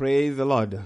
Praise the Lord.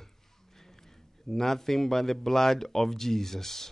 Nothing but the blood of Jesus.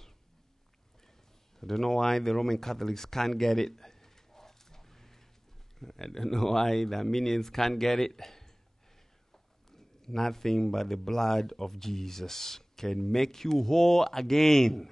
I don't know why the Roman Catholics can't get it. I don't know why the Arminians can't get it. Nothing but the blood of Jesus can make you whole again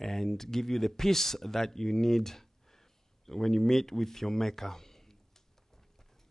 and give you the peace that you need when you meet with your Maker.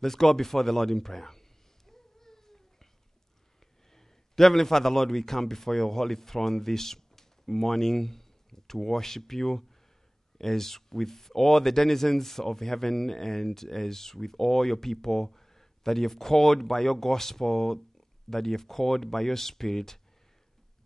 Let's go before the Lord in prayer. Heavenly Father, Lord, we come before your holy throne this morning to worship you as with all the denizens of heaven and as with all your people that you have called by your gospel, that you have called by your spirit,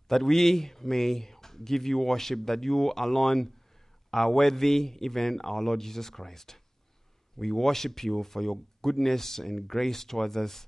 that we may give you worship, that you alone are worthy, even our Lord Jesus Christ. We worship you for your goodness and grace towards us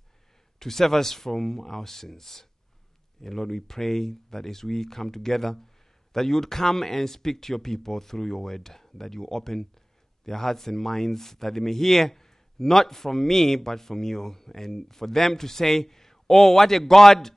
to save us from our sins. And Lord, we pray that as we come together, that you would come and speak to your people through your word, that you open their hearts and minds, that they may hear not from me, but from you. And for them to say, Oh, what a God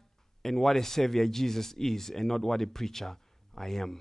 and what a Savior Jesus is, and not what a preacher I am.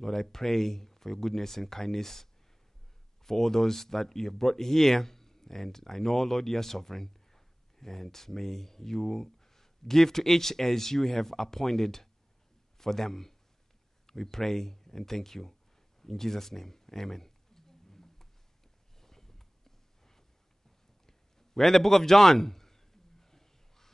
Lord, I pray for your goodness and kindness for all those that you have brought here. And I know, Lord, you are sovereign. And may you give to each as you have appointed for them. We pray and thank you. In Jesus' name, amen. We're in the book of John.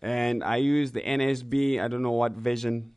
And I use the NSB. I don't know what version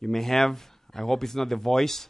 you may have. I hope it's not the voice.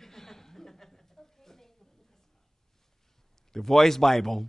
the voice Bible.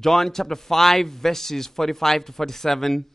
John chapter 5, verses 45 to 47.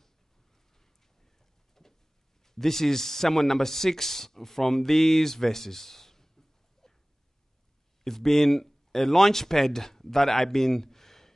This is sermon number 6 from these verses. It's been a launch pad that I've been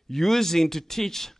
using to teach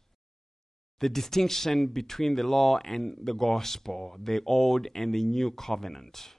the distinction between the law and the gospel, the old and the new covenant.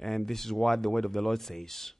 And this is what the word of the Lord says.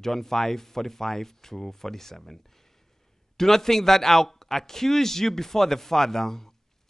John 5 45 to 47. Do not think that I'll accuse you before the Father.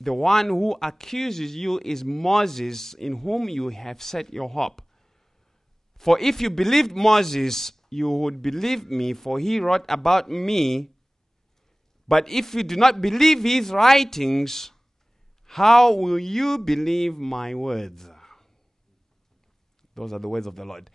The one who accuses you is Moses, in whom you have set your hope. For if you believed Moses, you would believe me, for he wrote about me. But if you do not believe his writings, how will you believe my words? Those are the words of the Lord.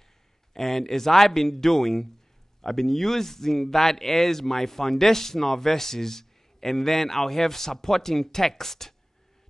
And as I've been doing, I've been using that as my foundational verses, and then I'll have supporting text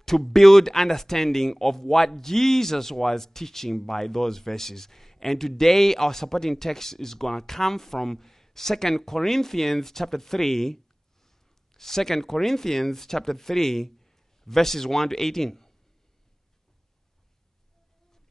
to build understanding of what Jesus was teaching by those verses. And today our supporting text is going to come from 2 Corinthians chapter 3, 2 Corinthians chapter 3, verses 1 to 18.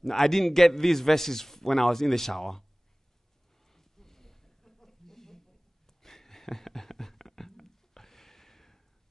Now, I didn't get these verses when I was in the shower.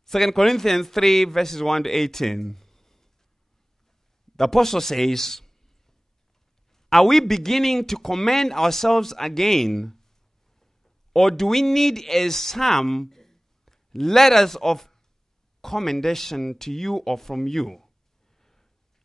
Second Corinthians 3, verses 1 to 18. The apostle says, Are we beginning to commend ourselves again? Or do we need, as some, letters of commendation to you or from you?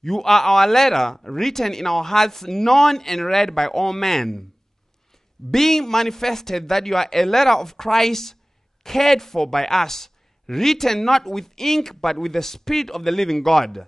You are our letter, written in our hearts, known and read by all men, being manifested that you are a letter of Christ, cared for by us, written not with ink, but with the Spirit of the living God,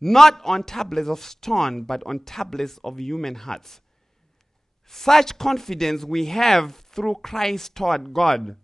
not on tablets of stone, but on tablets of human hearts. Such confidence we have through Christ toward God.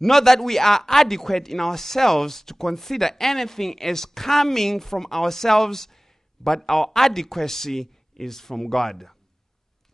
Not that we are adequate in ourselves to consider anything as coming from ourselves, but our adequacy is from God,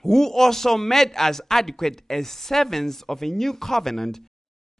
who also made us adequate as servants of a new covenant,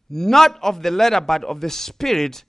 not of the letter, but of the Spirit.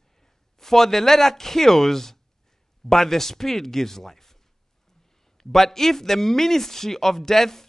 For the letter kills, but the Spirit gives life. But if the ministry of death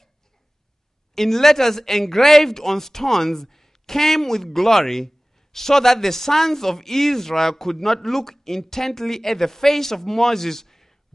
in letters engraved on stones came with glory, so that the sons of Israel could not look intently at the face of Moses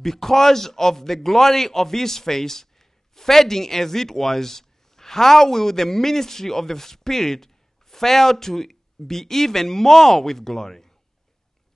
because of the glory of his face, fading as it was, how will the ministry of the Spirit fail to be even more with glory?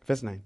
Verse 9.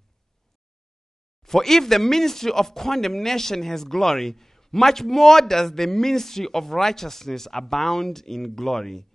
For if the ministry of condemnation has glory, much more does the ministry of righteousness abound in glory.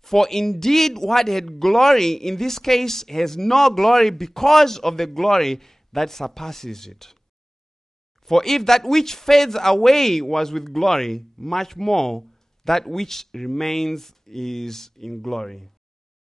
For indeed, what had glory in this case has no glory because of the glory that surpasses it. For if that which fades away was with glory, much more that which remains is in glory.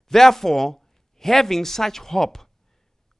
Therefore, having such hope,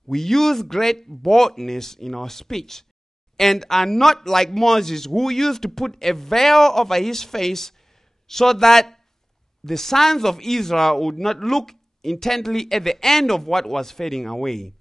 we use great boldness in our speech, and are not like Moses, who used to put a veil over his face so that the sons of Israel would not look intently at the end of what was fading away,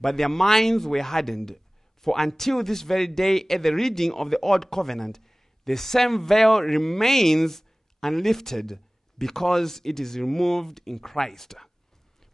but their minds were hardened. For until this very day, at the reading of the Old Covenant, the same veil remains unlifted because it is removed in Christ.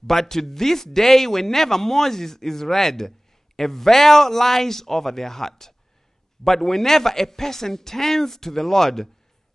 But to this day, whenever Moses is read, a veil lies over their heart. But whenever a person turns to the Lord,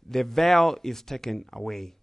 the veil is taken away.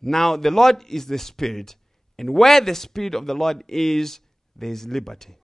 Now, the Lord is the Spirit, and where the Spirit of the Lord is, there is liberty.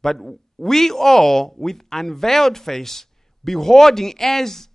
But we all, with unveiled face, beholding as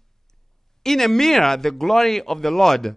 in a mirror the glory of the Lord,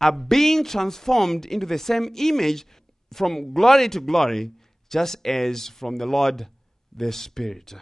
are being transformed into the same image from glory to glory, just as from the Lord the Spirit.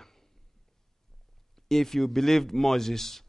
If you believed Moses,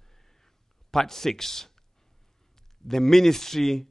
part 6, the ministry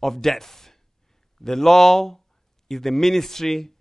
of death. The law is the ministry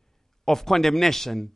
of condemnation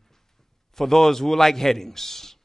for those who like headings.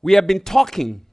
We have been talking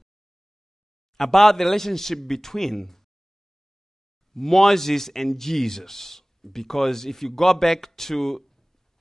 about the relationship between Moses and Jesus. Because if you go back to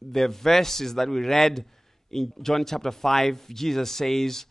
the verses that we read in John chapter 5, Jesus says,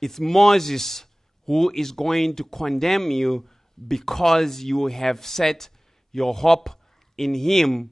It's Moses who is going to condemn you because you have set your hope in him.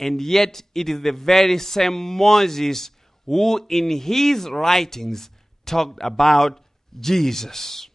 And yet, it is the very same Moses who, in his writings, talked about Jesus.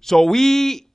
So, we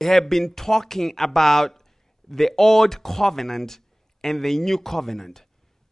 have been talking about the old covenant and the new covenant,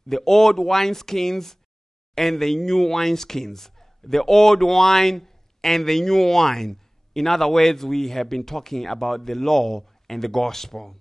the old wineskins and the new wineskins, the old wine and the new wine. In other words, we have been talking about the law and the gospel.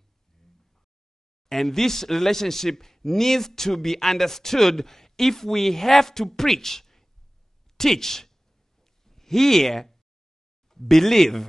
And this relationship needs to be understood if we have to preach, teach, hear, believe,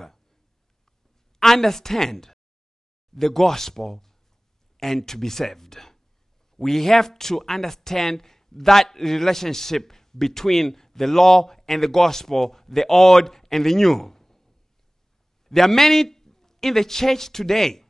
understand the gospel, and to be saved. We have to understand that relationship between the law and the gospel, the old and the new. There are many in the church today,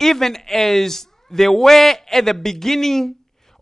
even as they were at the beginning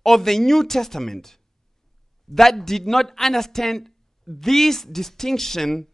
of the New Testament, that did not understand this distinction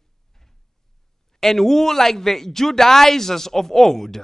and who, like the Judaizers of old,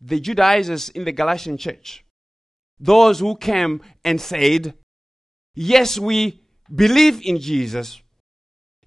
the Judaizers in the Galatian church, those who came and said, Yes, we believe in Jesus,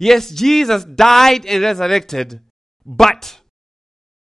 Yes, Jesus died and resurrected, but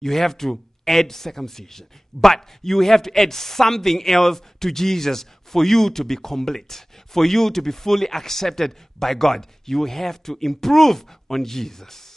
you have to add circumcision. But you have to add something else to Jesus for you to be complete, for you to be fully accepted by God. You have to improve on Jesus.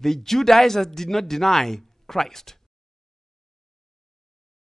The Judaizers did not deny Christ,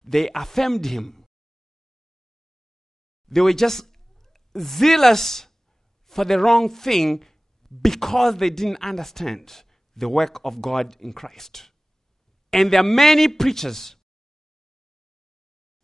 they affirmed him. They were just zealous for the wrong thing because they didn't understand the work of God in Christ. And there are many preachers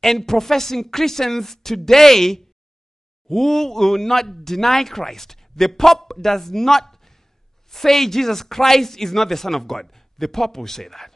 and professing Christians today who will not deny Christ. The Pope does not say Jesus Christ is not the Son of God. The Pope will say that.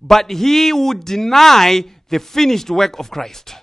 But he would deny the finished work of Christ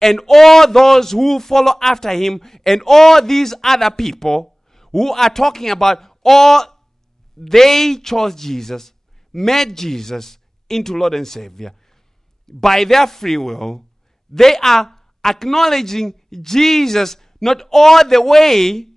and all those who follow after him and all these other people who are talking about all they chose Jesus, made Jesus into Lord and Savior by their free will. They are acknowledging Jesus not all the way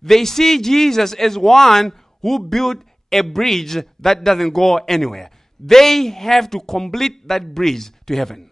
they see Jesus as one who built a bridge that doesn't go anywhere. They have to complete that bridge to heaven.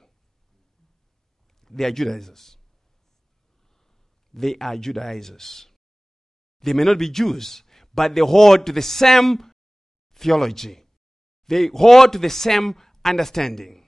They are Judaizers. They are Judaizers. They may not be Jews, but they hold to the same theology. They hold to the same understanding.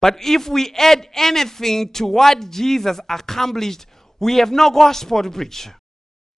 But if we add anything to what Jesus accomplished, we have no gospel to preach.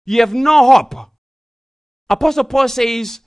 You have no hope. Apostle Paul says,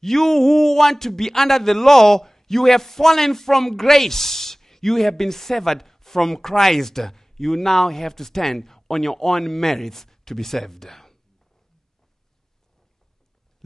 You who want to be under the law, you have fallen from grace. You have been severed from Christ. You now have to stand on your own merits to be saved.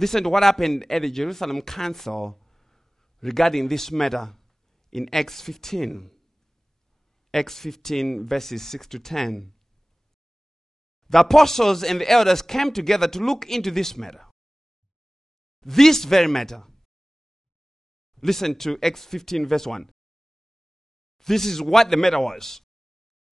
Listen to what happened at the Jerusalem Council regarding this matter in Acts 15. Acts 15, verses 6 to 10. The apostles and the elders came together to look into this matter. This very matter. Listen to Acts 15, verse 1. This is what the matter was.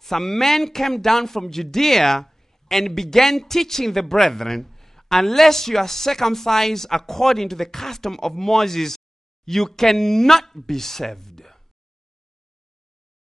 Some men came down from Judea and began teaching the brethren, unless you are circumcised according to the custom of Moses, you cannot be saved.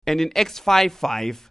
And in Acts 5 5,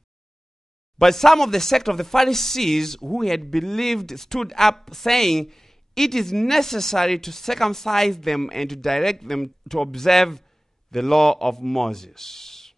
but some of the sect of the Pharisees who had believed stood up, saying, It is necessary to circumcise them and to direct them to observe the law of Moses.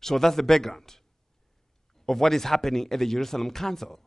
So that's the background of what is happening at the Jerusalem Council.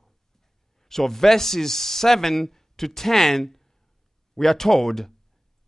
So, verses 7 to 10, we are told,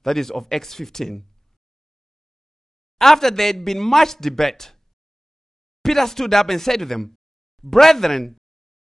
that is of Acts 15. After there had been much debate, Peter stood up and said to them, Brethren,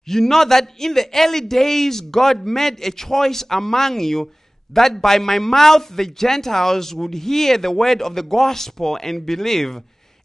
you know that in the early days God made a choice among you that by my mouth the Gentiles would hear the word of the gospel and believe.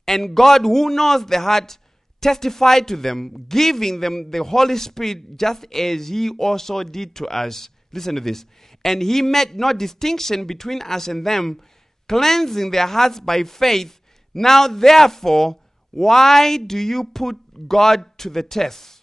And God, who knows the heart, testified to them, giving them the Holy Spirit just as He also did to us. Listen to this. And He made no distinction between us and them, cleansing their hearts by faith. Now, therefore, why do you put God to the test?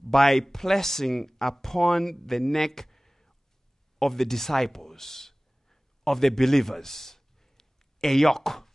By placing upon the neck of the disciples, of the believers, a yoke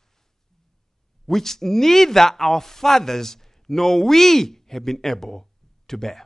which neither our fathers nor we have been able to bear.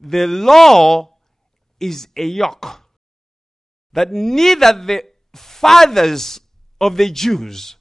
The law is a yoke that neither the fathers of the Jews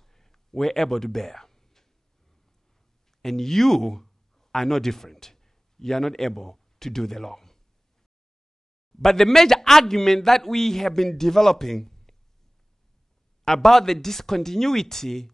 were able to bear. And you are no different. You are not able to do the law. But the major argument that we have been developing about the discontinuity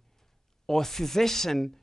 or cessation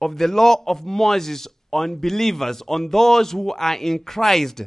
of the law of Moses on believers, on those who are in Christ,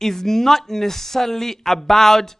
is not necessarily about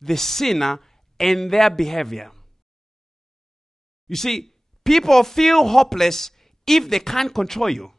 the sinner and their behavior. You see, people feel hopeless if they can't control you.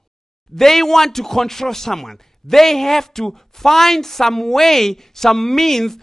They want to control someone. They have to find some way, some means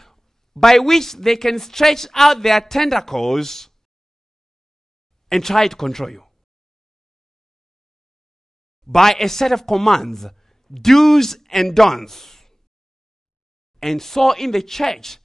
by which they can stretch out their tentacles and try to control you. By a set of commands, do's and don'ts. And so in the church,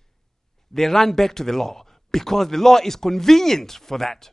they run back to the law because the law is convenient for that.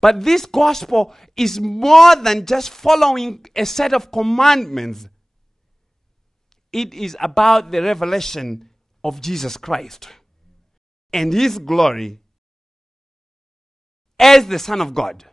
But this gospel is more than just following a set of commandments. It is about the revelation of Jesus Christ and his glory as the Son of God.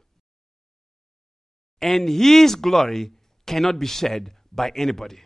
And his glory cannot be shared by anybody.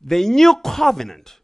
The new covenant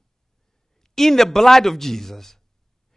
in the blood of Jesus,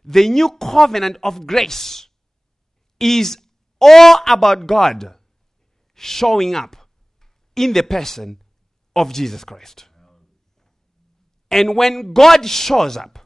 the new covenant of grace, is all about God showing up in the person of Jesus Christ. And when God shows up,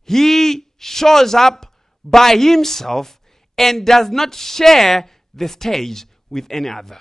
He shows up by Himself and does not share the stage with any other.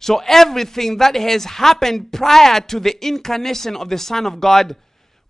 So everything that has happened prior to the incarnation of the Son of God,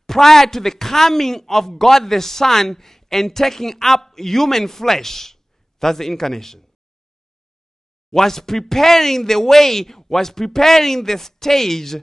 prior to the coming of God the Son and taking up human flesh. That's the incarnation. Was preparing the way, was preparing the stage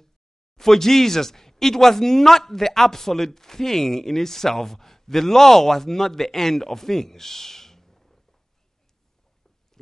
for Jesus. It was not the absolute thing in itself. The law was not the end of things.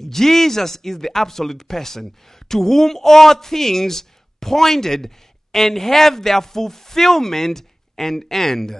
Jesus is the absolute person to whom all things pointed and have their fulfillment and end.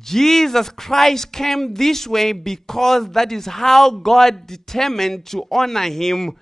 Jesus Christ came this way because that is how God determined to honor him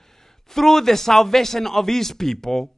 through the salvation of his people.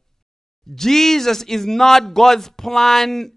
Jesus is not God's plan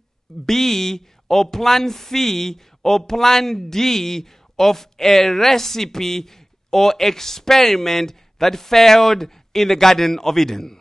B or plan C or plan D of a recipe or experiment that failed in the Garden of Eden.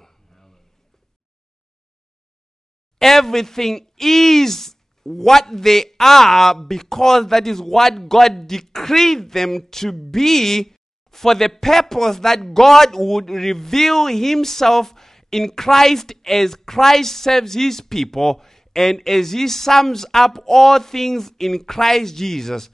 Everything is what they are because that is what God decreed them to be for the purpose that God would reveal Himself in Christ as Christ serves His people and as He sums up all things in Christ Jesus,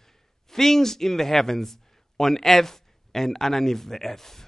things in the heavens, on earth, and underneath the earth.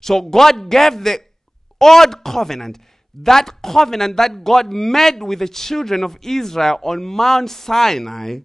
So God gave the old covenant, that covenant that God made with the children of Israel on Mount Sinai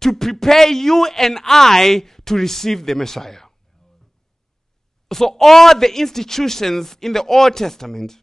to prepare you and I to receive the Messiah. So all the institutions in the Old Testament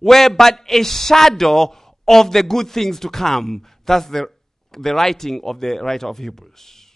were but a shadow of the good things to come. That's the, the writing of the writer of Hebrews.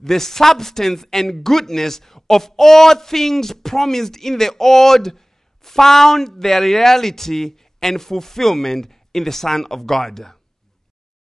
The substance and goodness of all things promised in the Old found their reality and fulfillment in the Son of God.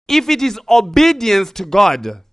If it is obedience to God,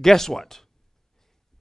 guess what?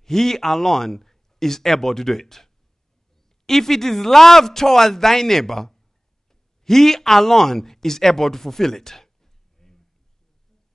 He alone is able to do it. If it is love towards thy neighbor, he alone is able to fulfill it.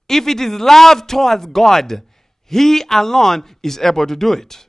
If it is love towards God, he alone is able to do it.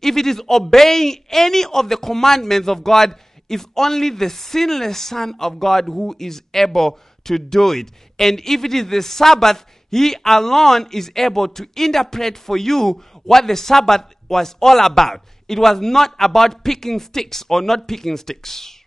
If it is obeying any of the commandments of God, it's only the sinless Son of God who is able to do it. And if it is the Sabbath, He alone is able to interpret for you what the Sabbath was all about. It was not about picking sticks or not picking sticks.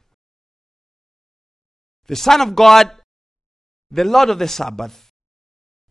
The Son of God, the Lord of the Sabbath,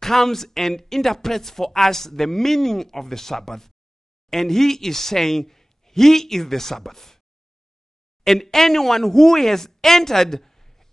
comes and interprets for us the meaning of the Sabbath. And he is saying, He is the Sabbath. And anyone who has entered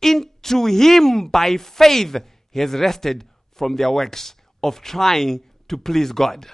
into Him by faith has rested from their works of trying to please God.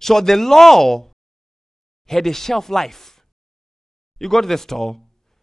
So the law had a shelf life. You go to the store,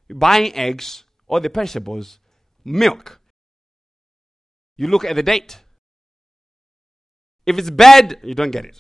buying eggs or the perishables, milk. You look at the date. If it's bad, you don't get it.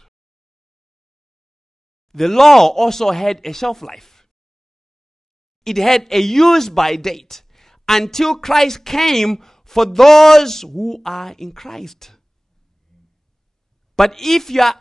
The law also had a shelf life. It had a use by date until Christ came for those who are in Christ. But if you are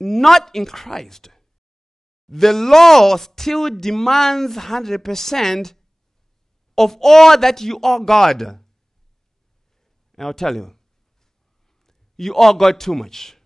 not in Christ, the law still demands 100% of all that you owe God. And I'll tell you, you owe God too much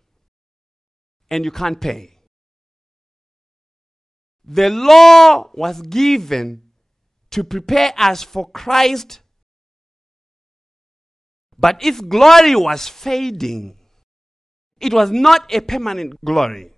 and you can't pay. The law was given to prepare us for Christ, but its glory was fading. It was not a permanent glory.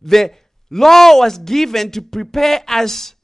The law was given to prepare us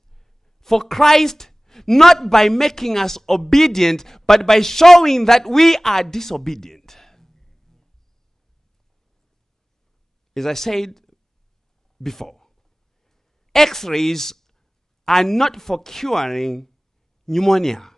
for Christ not by making us obedient, but by showing that we are disobedient. As I said before, x rays are not for curing pneumonia,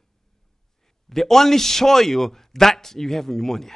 they only show you that you have pneumonia.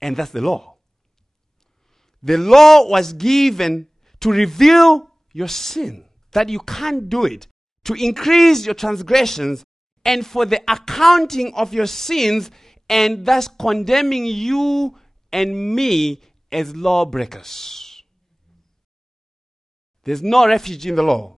And that's the law. The law was given to reveal your sin, that you can't do it to increase your transgressions and for the accounting of your sins, and thus condemning you and me as lawbreakers. There's no refuge in the law.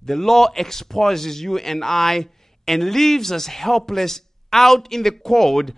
The law exposes you and I and leaves us helpless out in the cold.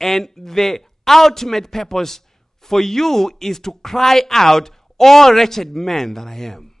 And the ultimate purpose for you is to cry out, Oh, wretched man that I am.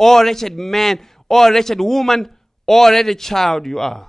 Oh, wretched man, oh, wretched woman, oh, wretched child you are.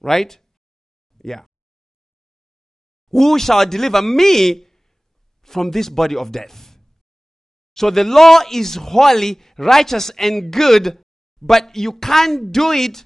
Right? Yeah. Who shall deliver me from this body of death? So the law is holy, righteous, and good, but you can't do it.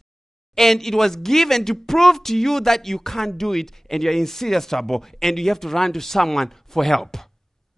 And it was given to prove to you that you can't do it and you're in serious trouble and you have to run to someone for help.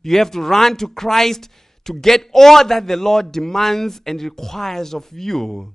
You have to run to Christ to get all that the Lord demands and requires of you.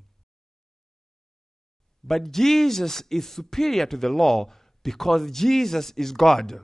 But Jesus is superior to the law because Jesus is God.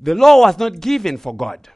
The law was not given for God,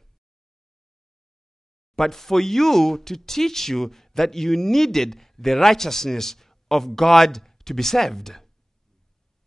but for you to teach you that you needed the righteousness of God to be saved.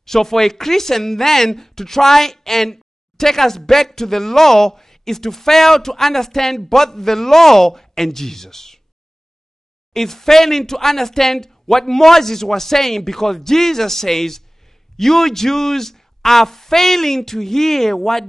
So, for a Christian then to try and take us back to the law is to fail to understand both the law and Jesus. Is failing to understand what Moses was saying because Jesus says, You Jews are failing to hear what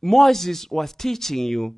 Moses was teaching you.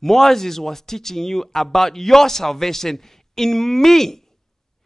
Moses was teaching you about your salvation in me.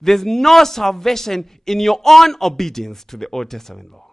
There's no salvation in your own obedience to the Old Testament law.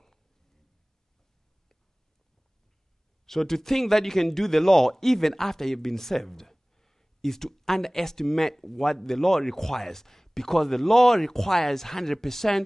So to think that you can do the law even after you've been saved is to underestimate what the law requires because the law requires 100%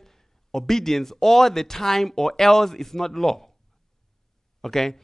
obedience all the time or else it's not law. Okay?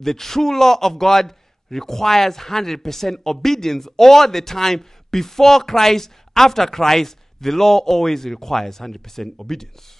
The true law of God requires 100% obedience all the time before Christ, after Christ, the law always requires 100% obedience.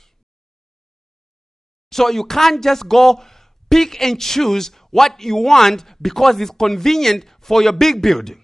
So you can't just go pick and choose what you want because it's convenient for your big building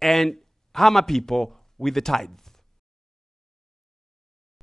and hammer people with the tithe.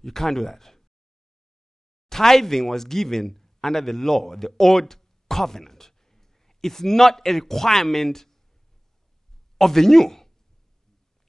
You can't do that. Tithing was given under the law, the old covenant. It's not a requirement of the new.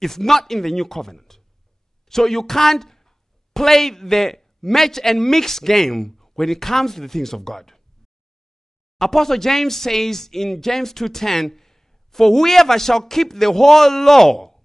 It's not in the new covenant. So you can't play the match and mix game when it comes to the things of God. Apostle James says in James 2:10, "For whoever shall keep the whole law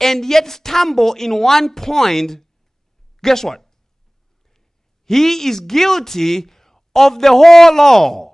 and yet stumble in one point, guess what? He is guilty of the whole law."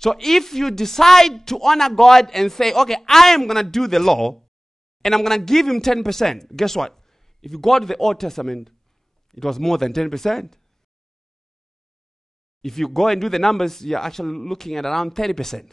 So if you decide to honor God and say, "Okay, I am going to do the law," and I'm going to give him 10%. Guess what? If you go to the Old Testament, it was more than 10%. If you go and do the numbers, you're actually looking at around 30%.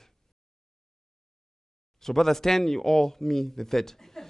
So, Brother Stan, you owe me the third.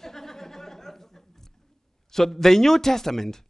so, the New Testament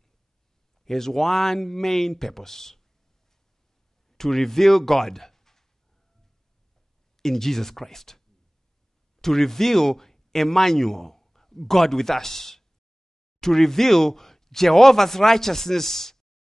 has one main purpose to reveal God in Jesus Christ, to reveal Emmanuel, God with us, to reveal Jehovah's righteousness,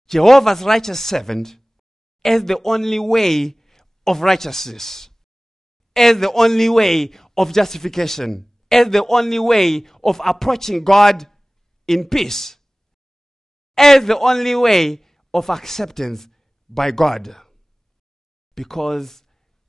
Jehovah's righteous servant, as the only way of righteousness, as the only way of justification, as the only way of approaching God in peace, as the only way of acceptance by God. Because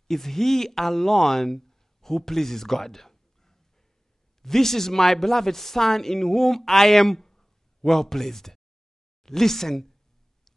it's He alone who pleases God. This is my beloved Son in whom I am well pleased. Listen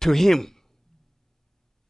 to him.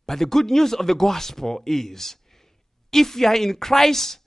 But the good news of the gospel is if you are in Christ,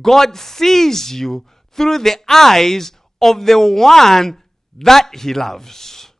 God sees you through the eyes of the one that he loves,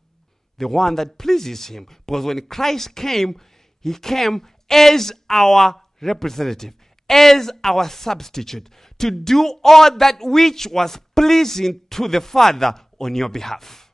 the one that pleases him. Because when Christ came, he came as our representative, as our substitute, to do all that which was pleasing to the Father on your behalf.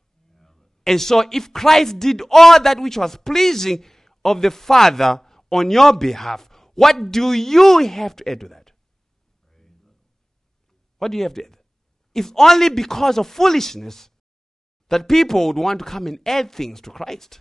And so, if Christ did all that which was pleasing of the Father on your behalf, what do you have to add to that? What do you have to add? It's only because of foolishness that people would want to come and add things to Christ.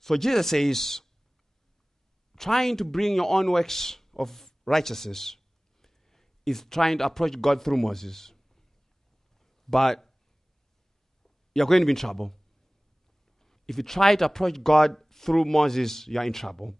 So Jesus says, trying to bring your own works of righteousness is trying to approach God through Moses. But you're going to be in trouble. If you try to approach God through Moses, you're in trouble.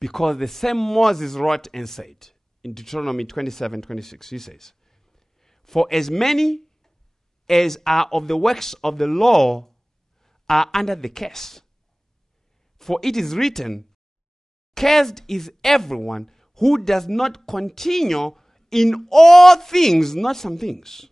Because the same Moses wrote and said in Deuteronomy 27 26, he says, For as many as are of the works of the law are under the curse. For it is written, Cursed is everyone who does not continue in all things, not some things,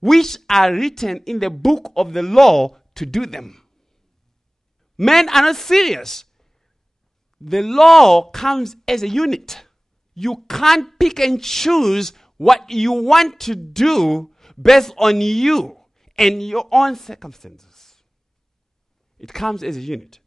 which are written in the book of the law to do them. Men are not serious. The law comes as a unit. You can't pick and choose what you want to do based on you and your own circumstances. It comes as a unit.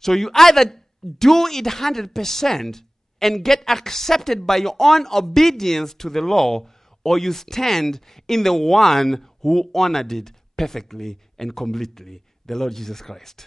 So you either do it 100% and get accepted by your own obedience to the law, or you stand in the one who honored it perfectly and completely, the Lord Jesus Christ.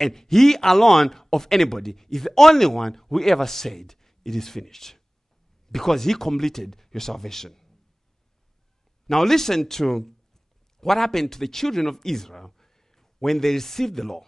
And he alone of anybody is the only one who ever said, It is finished. Because he completed your salvation. Now, listen to what happened to the children of Israel when they received the law.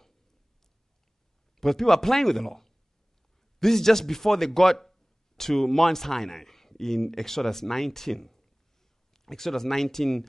Because people are playing with the law. This is just before they got to Mount Sinai in Exodus 19. Exodus 19,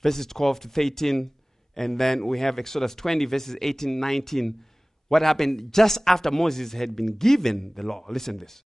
verses 12 to 13. And then we have Exodus 20, verses 18 19. What happened just after Moses had been given the law? Listen to this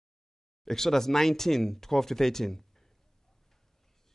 Exodus 19, 12 to 13.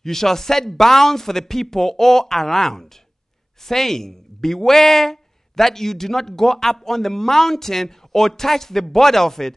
You shall set bounds for the people all around, saying, Beware that you do not go up on the mountain or touch the border of it.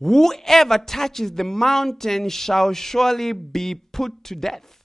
Whoever touches the mountain shall surely be put to death.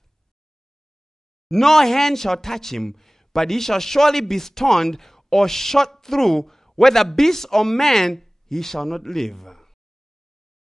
No hand shall touch him, but he shall surely be stoned or shot through, whether beast or man, he shall not live.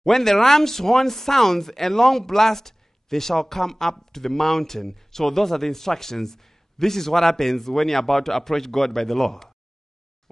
When the ram's horn sounds a long blast, they shall come up to the mountain. So, those are the instructions. This is what happens when you're about to approach God by the law.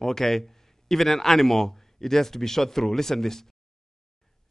Okay? Even an animal, it has to be shot through. Listen this.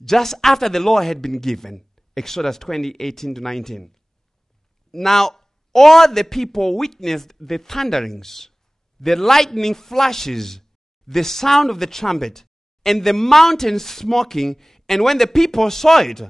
Just after the law had been given, Exodus 20, 18 to 19. Now, all the people witnessed the thunderings, the lightning flashes, the sound of the trumpet, and the mountain smoking. And when the people saw it,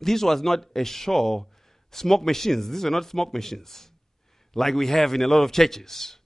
this was not a show, smoke machines. These were not smoke machines like we have in a lot of churches.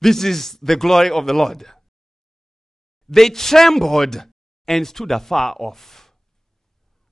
This is the glory of the Lord. They trembled and stood afar off.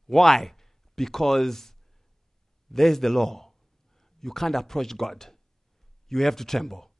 Why? Because there's the law. You can't approach God. You have to tremble.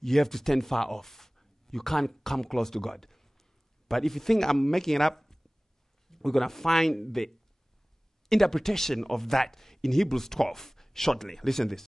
You have to stand far off. You can't come close to God. But if you think I'm making it up, we're going to find the interpretation of that in Hebrews 12 shortly. Listen to this.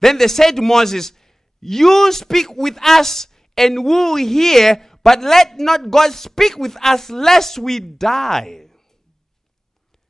Then they said to Moses, You speak with us, and we will hear, but let not God speak with us, lest we die.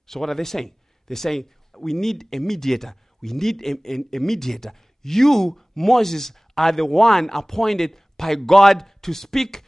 So, what are they saying? They're saying, We need a mediator. We need a, a, a mediator. You, Moses, are the one appointed by God to speak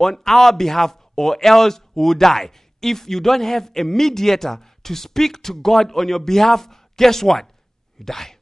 on our behalf, or else we will die if you don't have a mediator to speak to God on your behalf, guess what? You die.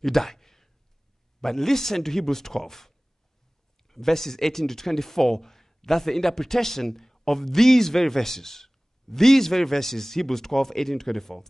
You die. But listen to Hebrews 12, verses 18 to 24. That's the interpretation of these very verses. These very verses, Hebrews 12, 18 to 24.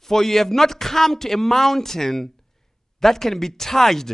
For you have not come to a mountain that can be touched,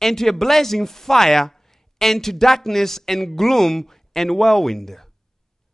and to a blazing fire, and to darkness and gloom and whirlwind,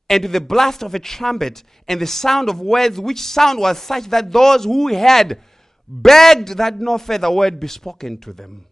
and to the blast of a trumpet, and the sound of words, which sound was such that those who had begged that no further word be spoken to them.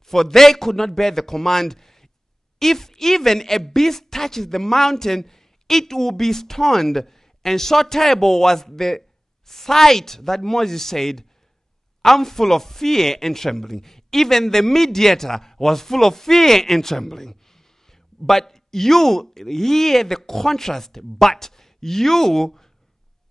For they could not bear the command if even a beast touches the mountain, it will be stoned. And so terrible was the sight that Moses said, I'm full of fear and trembling. Even the mediator was full of fear and trembling. But you hear the contrast, but you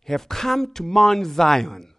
have come to Mount Zion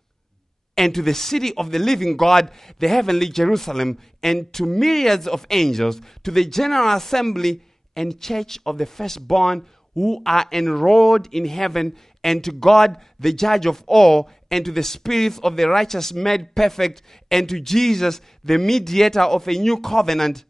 and to the city of the living God, the heavenly Jerusalem, and to myriads of angels, to the general assembly and church of the firstborn who are enrolled in heaven, and to God, the judge of all, and to the spirits of the righteous made perfect, and to Jesus, the mediator of a new covenant,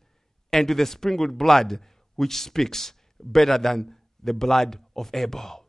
and to the sprinkled blood, which speaks better than the blood of Abel.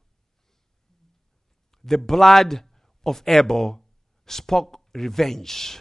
The blood of Abel spoke revenge.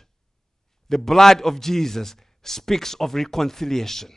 The blood of Jesus speaks of reconciliation.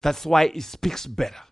That's why it speaks better.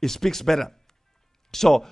It speaks better. So,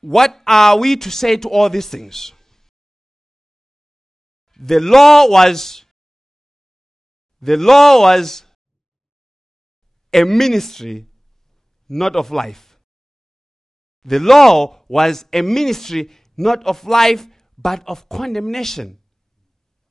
what are we to say to all these things? The law was the law was a ministry not of life. The law was a ministry not of life but of condemnation.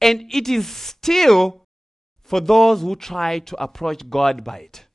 And it is still for those who try to approach God by it.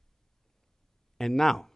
And now,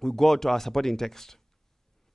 we go to our supporting text,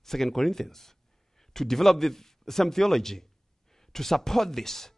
Second Corinthians, to develop the same theology, to support this.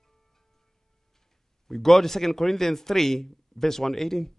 We go to Second Corinthians 3, verse 1 18.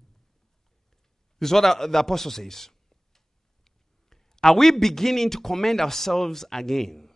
This is what the apostle says. Are we beginning to commend ourselves again?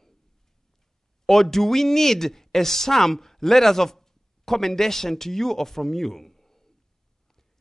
Or do we need, a some, letters of commendation to you or from you?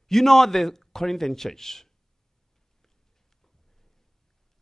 You know the Corinthian church.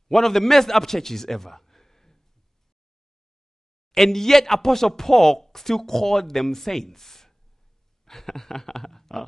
One of the messed up churches ever. And yet, Apostle Paul still called them saints.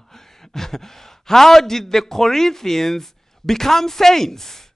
How did the Corinthians become saints?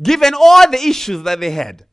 Given all the issues that they had,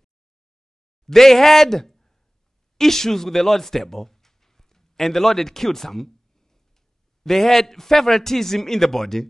they had issues with the Lord's table, and the Lord had killed some. They had favoritism in the body,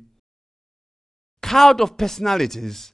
cult of personalities.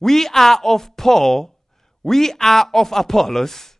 We are of Paul, we are of Apollos,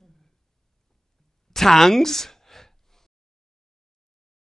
tongues.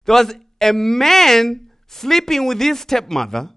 There was a man sleeping with his stepmother,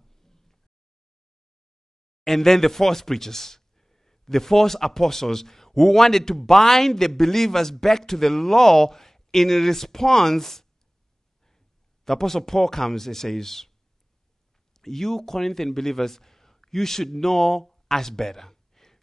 and then the false preachers, the false apostles who wanted to bind the believers back to the law in response, the Apostle Paul comes and says, You Corinthian believers, you should know us better.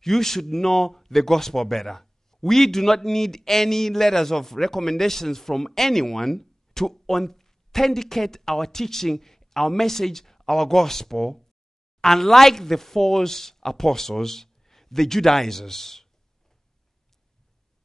You should know the gospel better. We do not need any letters of recommendations from anyone to authenticate our teaching, our message, our gospel. Unlike the false apostles, the Judaizers,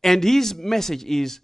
and his message is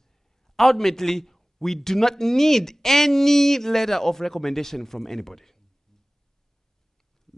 ultimately, we do not need any letter of recommendation from anybody.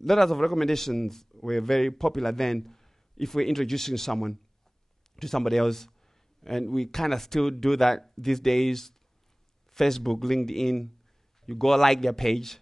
Letters of recommendations were very popular then if we're introducing someone to somebody else. And we kind of still do that these days. Facebook, LinkedIn, you go like their page.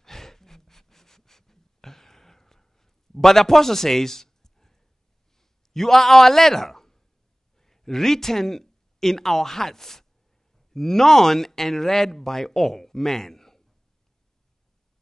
but the apostle says, You are our letter written in our hearts, known and read by all men.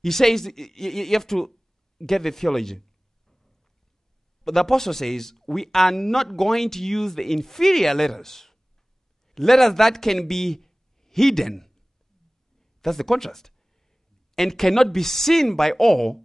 He says you have to get the theology. But the apostle says we are not going to use the inferior letters, letters that can be hidden. That's the contrast. And cannot be seen by all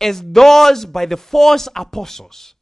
as those by the false apostles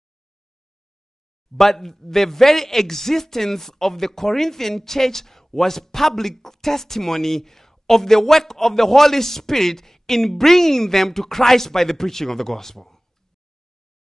but the very existence of the Corinthian church was public testimony of the work of the Holy Spirit in bringing them to Christ by the preaching of the gospel.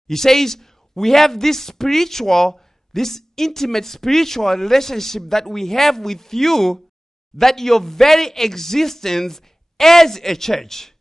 He says, We have this spiritual, this intimate spiritual relationship that we have with you, that your very existence as a church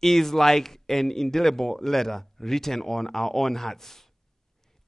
is like an indelible letter written on our own hearts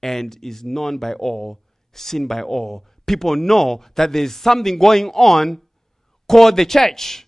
and is known by all, seen by all. People know that there's something going on called the church,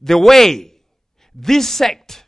the way, this sect.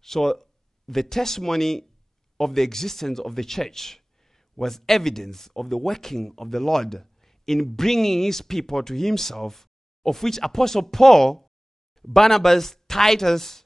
So the testimony of the existence of the church was evidence of the working of the Lord in bringing his people to himself, of which Apostle Paul, Barnabas, Titus,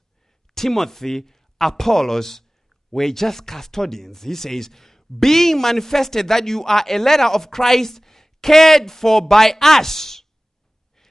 Timothy, Apollos were just custodians. He says, being manifested that you are a letter of Christ cared for by us,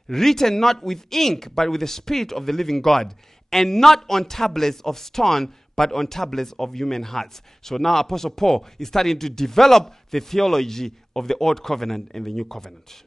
written not with ink, but with the Spirit of the living God, and not on tablets of stone, but on tablets of human hearts. So now Apostle Paul is starting to develop the theology of the Old Covenant and the New Covenant.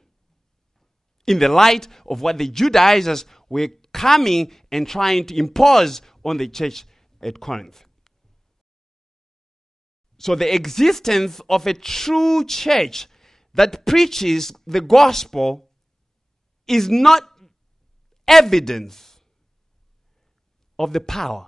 In the light of what the Judaizers were coming and trying to impose on the church at Corinth. So, the existence of a true church that preaches the gospel is not evidence of the power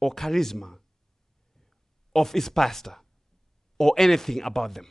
or charisma of its pastor or anything about them.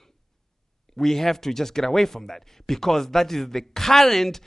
We have to just get away from that because that is the current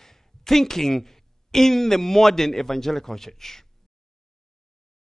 thinking in the modern evangelical church.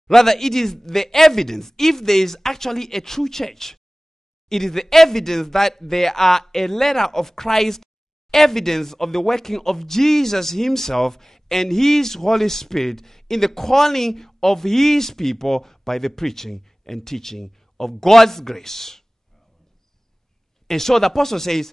Rather, it is the evidence, if there is actually a true church, it is the evidence that there are a letter of Christ, evidence of the working of Jesus Himself and His Holy Spirit in the calling of His people by the preaching and teaching of God's grace. And so the apostle says,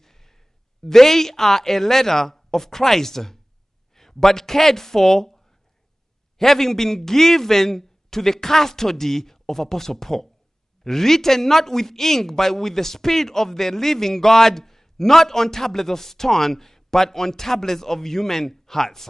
they are a letter of Christ, but cared for, having been given to the custody of Apostle Paul. Written not with ink, but with the Spirit of the living God, not on tablets of stone, but on tablets of human hearts.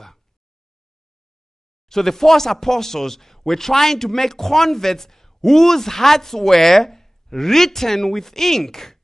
So the false apostles were trying to make converts whose hearts were written with ink,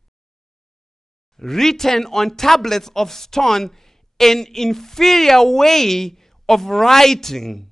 written on tablets of stone, an inferior way of writing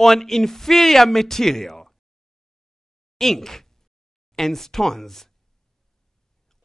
on inferior material, ink and stones,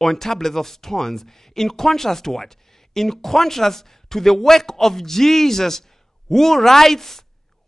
on tablets of stones, in contrast to what? In contrast to the work of Jesus, who writes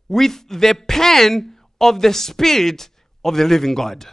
with the pen of the Spirit of the living God.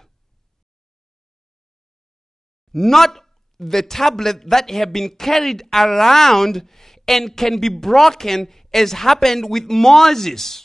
Not the tablet that have been carried around and can be broken as happened with Moses.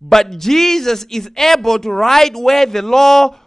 But Jesus is able to write where the law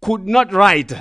could not write.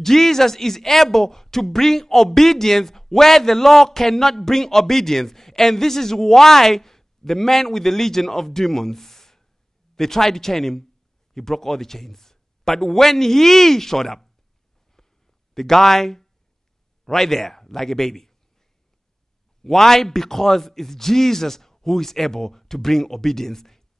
Jesus is able to bring obedience where the law cannot bring obedience. And this is why the man with the legion of demons, they tried to chain him. He broke all the chains. But when he showed up, the guy right there, like a baby. Why? Because it's Jesus who is able to bring obedience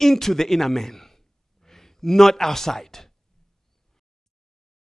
into the inner man, not outside.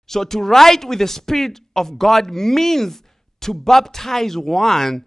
So to write with the Spirit of God means to baptize one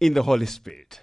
in the Holy Spirit.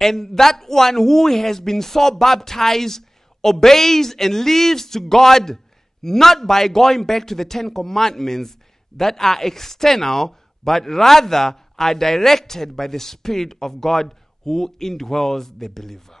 And that one who has been so baptized obeys and lives to God not by going back to the Ten Commandments that are external, but rather are directed by the Spirit of God who indwells the believer.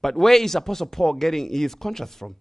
But where is Apostle Paul getting his contrast from?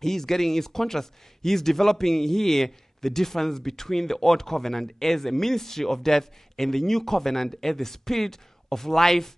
He's getting his contrast. He's developing here the difference between the old covenant as a ministry of death and the new covenant as the spirit of life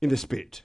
in the spirit.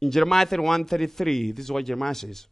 In Jeremiah 31 33, this is what Jeremiah says.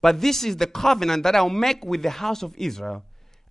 But this is the covenant that I'll make with the house of Israel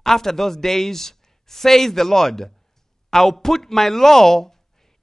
after those days, says the Lord. I'll put my law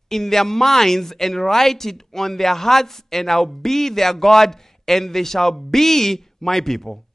in their minds and write it on their hearts, and I'll be their God, and they shall be my people.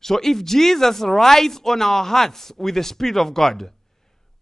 So if Jesus writes on our hearts with the Spirit of God,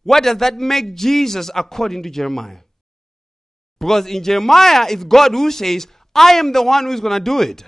what does that make Jesus according to Jeremiah? Because in Jeremiah, it's God who says, I am the one who's going to do it.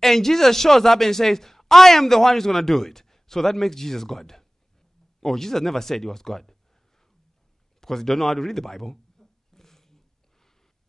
And Jesus shows up and says, I am the one who's going to do it. So that makes Jesus God. Oh, Jesus never said he was God because they don't know how to read the Bible.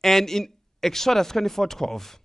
And in Exodus 24 12,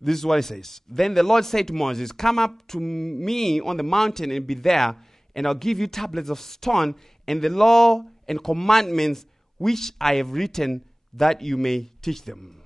this is what it says. Then the Lord said to Moses, Come up to me on the mountain and be there, and I'll give you tablets of stone and the law and commandments which I have written that you may teach them.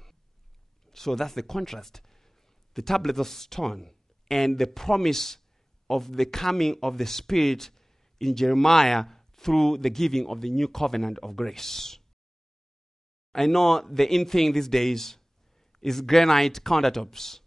So that's the contrast. The tablets of stone and the promise of the coming of the Spirit in Jeremiah through the giving of the new covenant of grace. I know the in thing these days is granite countertops.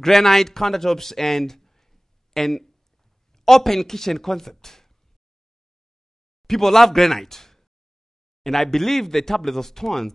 Granite countertops and, and open kitchen concept. People love granite. And I believe the tablets of stone,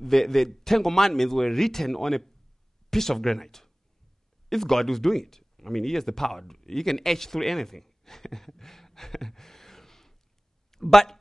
the, the Ten Commandments were written on a piece of granite. It's God who's doing it. I mean, He has the power. He can etch through anything. but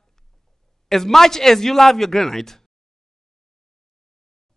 as much as you love your granite,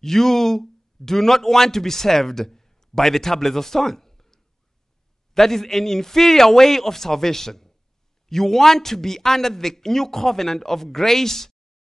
you do not want to be served by the tablets of stone. That is an inferior way of salvation. You want to be under the new covenant of grace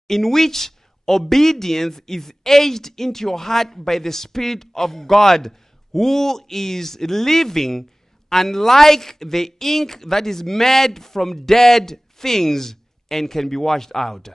in which obedience is aged into your heart by the Spirit of God who is living, unlike the ink that is made from dead things and can be washed out.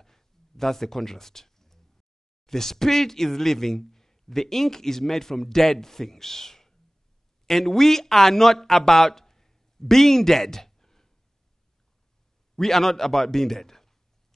That's the contrast. The Spirit is living, the ink is made from dead things. And we are not about being dead. We are not about being dead.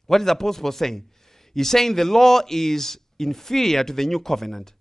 What is the Apostle saying? He's saying the law is inferior to the new covenant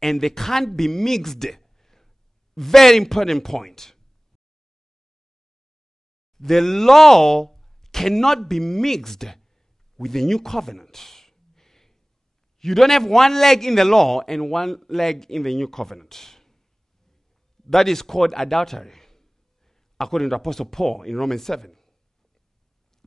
and they can't be mixed. Very important point. The law cannot be mixed with the new covenant. You don't have one leg in the law and one leg in the new covenant. That is called adultery, according to Apostle Paul in Romans 7.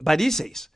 But he says,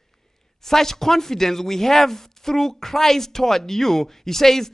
such confidence we have through Christ toward you, he says,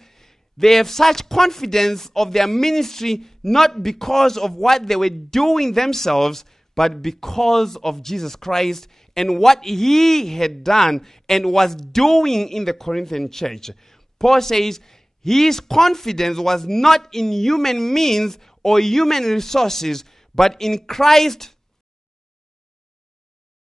they have such confidence of their ministry not because of what they were doing themselves, but because of Jesus Christ and what he had done and was doing in the Corinthian church. Paul says his confidence was not in human means or human resources, but in Christ.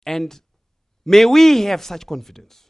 And may we have such confidence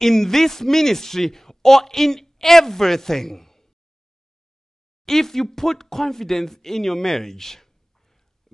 in this ministry or in everything. If you put confidence in your marriage,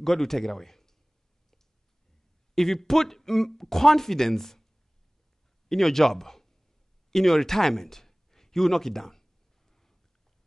God will take it away. If you put confidence in your job, in your retirement, you will knock it down.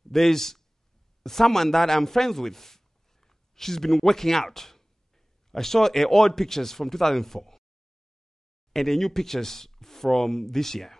There's someone that I'm friends with, she's been working out. I saw old pictures from 2004 and the new pictures from this year.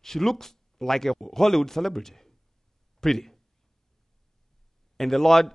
She looks like a Hollywood celebrity. Pretty. And the Lord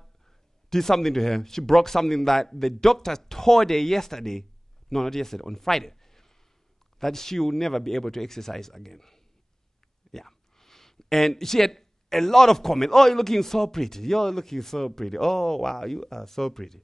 did something to her. She broke something that the doctor told her yesterday, no, not yesterday, on Friday, that she will never be able to exercise again. Yeah. And she had a lot of comments. Oh, you're looking so pretty. You're looking so pretty. Oh, wow, you are so pretty.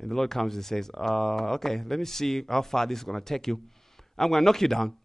And the Lord comes and says, uh, Okay, let me see how far this is going to take you. I'm going to knock you down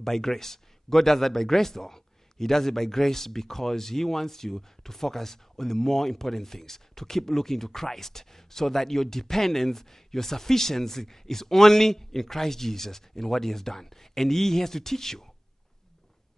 by grace. God does that by grace, though. He does it by grace because He wants you to focus on the more important things, to keep looking to Christ, so that your dependence, your sufficiency is only in Christ Jesus and what He has done. And He has to teach you.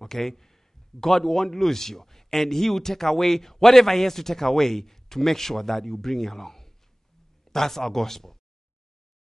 Okay? God won't lose you. And He will take away whatever He has to take away to make sure that you bring it along. That's our gospel.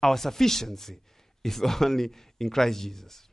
Our sufficiency is only in Christ Jesus.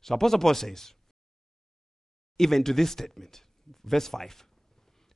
So Apostle Paul says, even to this statement, verse 5,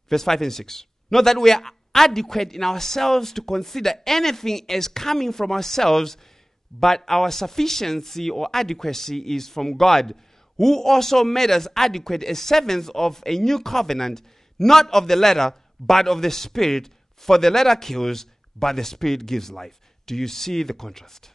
verse 5 and 6, not that we are adequate in ourselves to consider anything as coming from ourselves, but our sufficiency or adequacy is from God who also made us adequate as servants of a new covenant, not of the letter, but of the Spirit. For the letter kills, but the Spirit gives life. Do you see the contrast?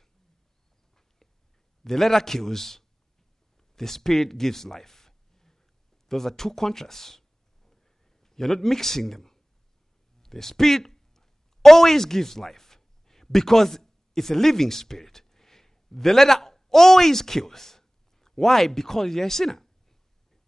The letter kills, the Spirit gives life. Those are two contrasts. You're not mixing them. The Spirit always gives life because it's a living Spirit. The letter always kills why? Because you're a sinner.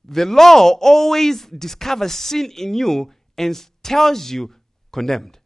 The law always discovers sin in you and tells you condemned,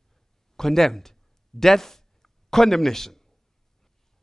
condemned, death, condemnation.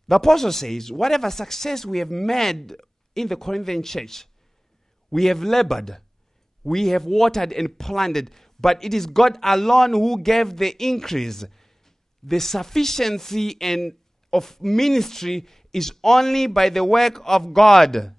The apostle says, whatever success we have made in the Corinthian church, we have labored, we have watered and planted, but it is God alone who gave the increase. The sufficiency and of ministry is only by the work of God.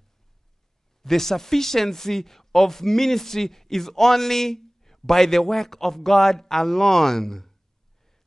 The sufficiency of ministry is only by the work of God alone.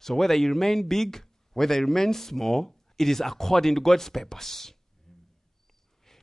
So whether you remain big, whether you remain small, it is according to God's purpose.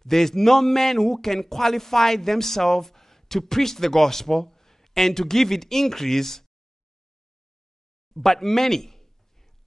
There is no man who can qualify themselves to preach the gospel and to give it increase, but many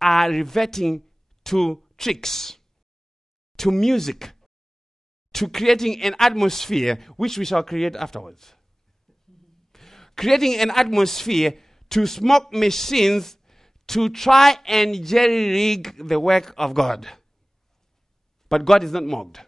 are reverting to tricks, to music, to creating an atmosphere which we shall create afterwards. Creating an atmosphere to smoke machines to try and jerry rig the work of God. But God is not mocked.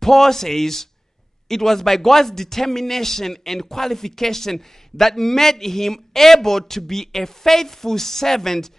Paul says it was by God's determination and qualification that made him able to be a faithful servant,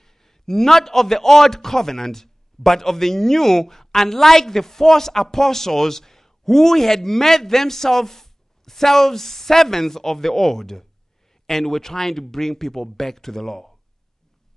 not of the old covenant, but of the new, unlike the false apostles who had made themselves servants of the old and were trying to bring people back to the law.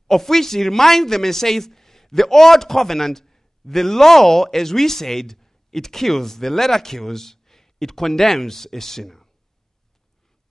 Of which he reminds them and says, the old covenant, the law, as we said, it kills, the letter kills, it condemns a sinner.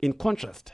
In contrast,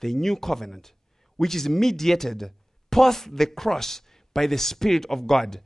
the new covenant, which is mediated post the cross by the Spirit of God,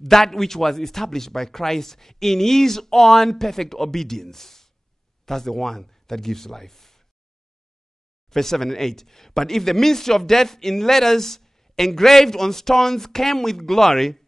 that which was established by Christ in his own perfect obedience, that's the one that gives life. Verse 7 and 8. But if the ministry of death in letters engraved on stones came with glory,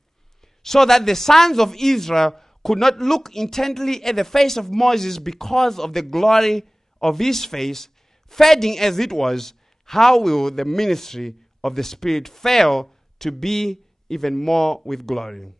so that the sons of Israel could not look intently at the face of Moses because of the glory of his face, fading as it was, how will the ministry of the Spirit fail to be even more with glory?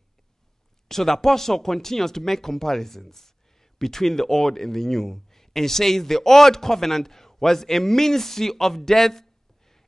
So the apostle continues to make comparisons between the old and the new and says the old covenant was a ministry of death.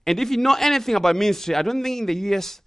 And if you know anything about ministry, I don't think in the US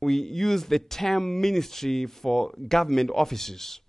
we use the term ministry for government offices.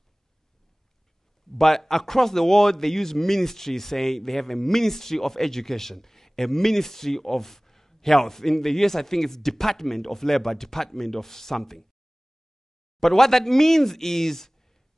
But across the world, they use ministry, say they have a ministry of education, a ministry of health. In the US, I think it's Department of Labor, Department of something. But what that means is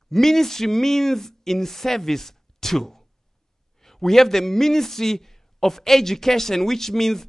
ministry means in service to. We have the ministry of education, which means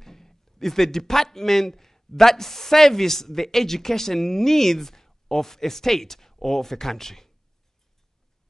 it's the department that service the education needs of a state or of a country.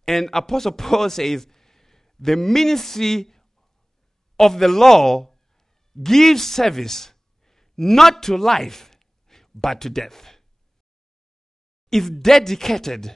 And Apostle Paul says the ministry of the law gives service not to life, but to death. Is dedicated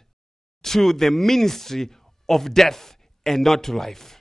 to the ministry of death and not to life.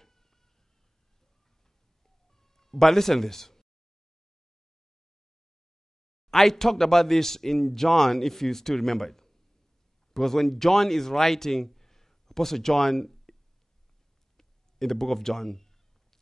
But listen this. I talked about this in John, if you still remember it. Because when John is writing, Apostle John, in the book of John,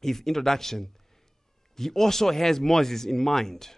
his introduction, he also has Moses in mind.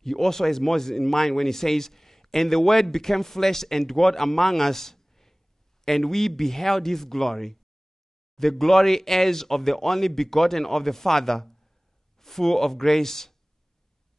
He also has Moses in mind when he says, And the word became flesh and dwelt among us, and we beheld his glory, the glory as of the only begotten of the Father, full of grace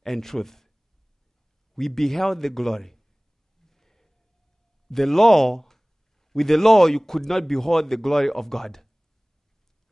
and truth we beheld the glory. The law, with the law, you could not behold the glory of God.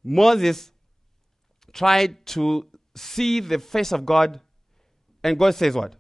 Moses tried to see the face of God, and God says, What?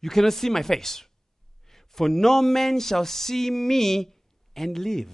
You cannot see my face. For no man shall see me and live.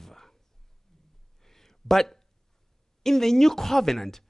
But in the new covenant,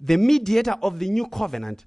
the mediator of the new covenant,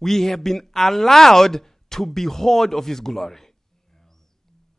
we have been allowed to behold of his glory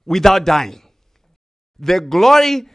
without dying. The glory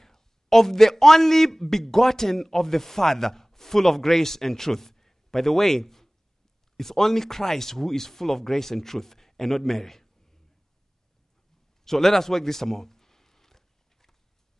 of the only begotten of the Father, full of grace and truth. By the way, it's only Christ who is full of grace and truth, and not Mary. So let us work this some more.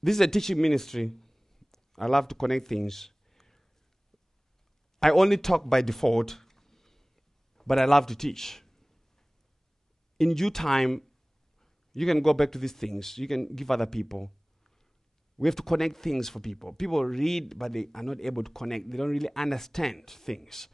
This is a teaching ministry. I love to connect things. I only talk by default, but I love to teach in due time, you can go back to these things. You can give other people. We have to connect things for people. People read, but they are not able to connect. They don't really understand things.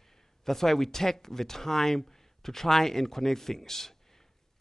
That's why we take the time to try and connect things.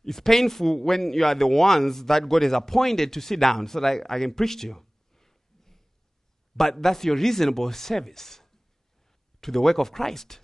It's painful when you are the ones that God has appointed to sit down so that I, I can preach to you. But that's your reasonable service to the work of Christ.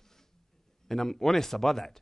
And I'm honest about that.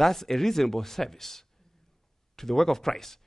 That's a reasonable service to the work of Christ.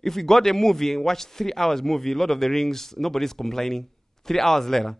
If we got a movie and watch three hours movie, Lord of the Rings, nobody's complaining. Three hours later,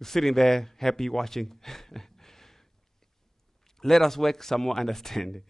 sitting there happy watching. Let us work some more understanding.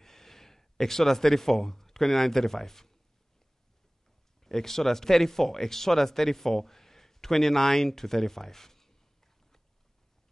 Exodus 34, 29, 35. Exodus 34, Exodus 34, 29 to 35.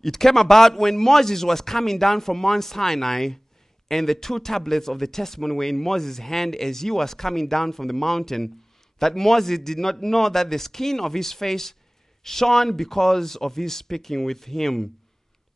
It came about when Moses was coming down from Mount Sinai, and the two tablets of the testimony were in Moses' hand as he was coming down from the mountain, that Moses did not know that the skin of his face shone because of his speaking with him.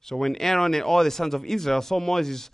So when Aaron and all the sons of Israel saw Moses,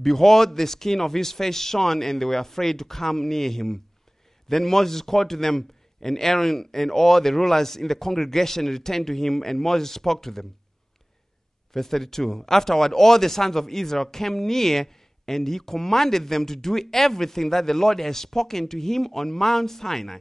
behold, the skin of his face shone, and they were afraid to come near him. Then Moses called to them, and Aaron and all the rulers in the congregation returned to him, and Moses spoke to them. Verse 32 Afterward, all the sons of Israel came near, and he commanded them to do everything that the Lord had spoken to him on Mount Sinai.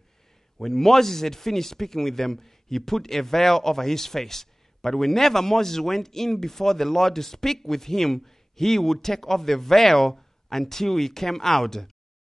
When Moses had finished speaking with them, he put a veil over his face. But whenever Moses went in before the Lord to speak with him, he would take off the veil until he came out.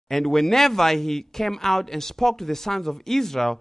And whenever he came out and spoke to the sons of Israel,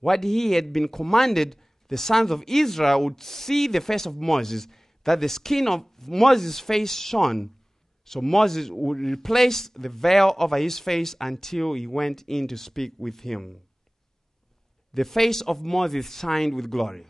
what he had been commanded, the sons of Israel would see the face of Moses, that the skin of Moses' face shone. So Moses would replace the veil over his face until he went in to speak with him. The face of Moses shined with glory,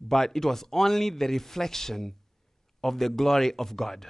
but it was only the reflection of the glory of God.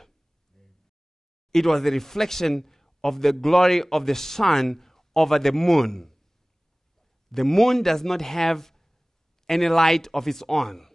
It was the reflection of the glory of the sun over the moon. The moon does not have any light of its own.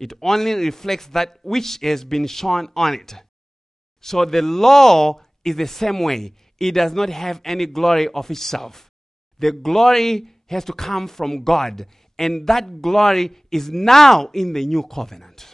It only reflects that which has been shone on it. So the law is the same way. It does not have any glory of itself. The glory has to come from God. And that glory is now in the new covenant.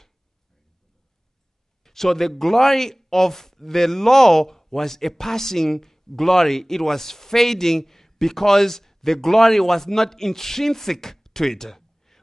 So the glory of the law was a passing glory, it was fading because the glory was not intrinsic to it,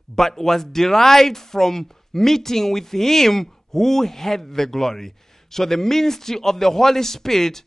but was derived from meeting with Him who had the glory. So the ministry of the Holy Spirit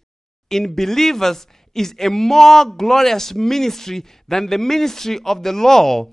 in believers is a more glorious ministry than the ministry of the law.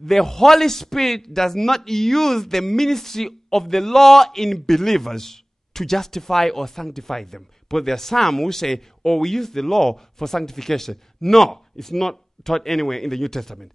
The Holy Spirit does not use the ministry of the law in believers to justify or sanctify them. But there are some who say, oh, we use the law for sanctification. No, it's not taught anywhere in the New Testament.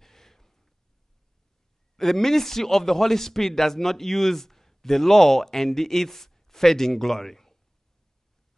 The ministry of the Holy Spirit does not use the law and its fading glory.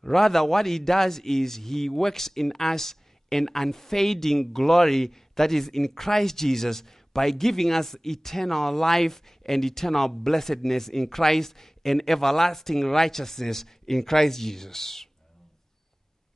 Rather, what he does is he works in us an unfading glory that is in Christ Jesus by giving us eternal life and eternal blessedness in Christ and everlasting righteousness in Christ Jesus.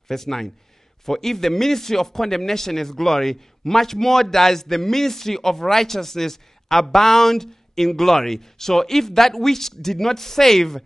Verse 9. For if the ministry of condemnation is glory, much more does the ministry of righteousness abound in glory. So if that which did not save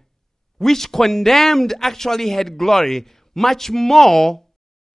which condemned actually had glory, much more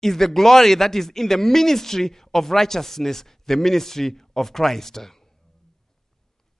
is the glory that is in the ministry of righteousness, the ministry of Christ.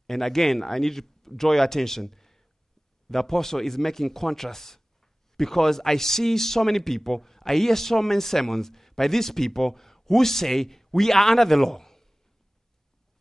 And again, I need to draw your attention. The apostle is making contrast because I see so many people, I hear so many sermons by these people who say we are under the law.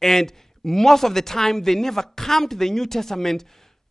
And most of the time, they never come to the New Testament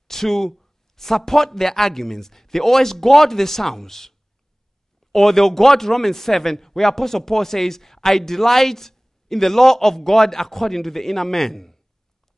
to support their arguments. They always go to the Psalms. Or they'll go to Romans 7, where Apostle Paul says, I delight in the law of God according to the inner man.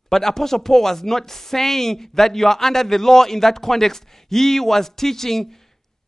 But Apostle Paul was not saying that you are under the law in that context. He was teaching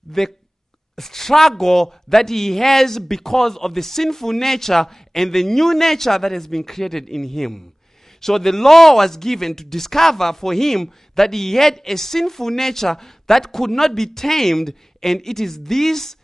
the struggle that he has because of the sinful nature and the new nature that has been created in him. So the law was given to discover for him that he had a sinful nature that could not be tamed, and it is this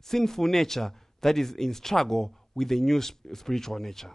sinful nature that is in struggle with the new spiritual nature.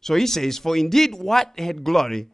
So he says, For indeed, what had glory,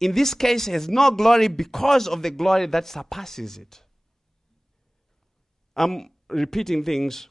in this case, has no glory because of the glory that surpasses it. I'm repeating things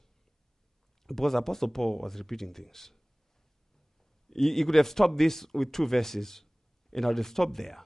because Apostle Paul was repeating things. He, could have stopped this with two verses, and I would have stopped there.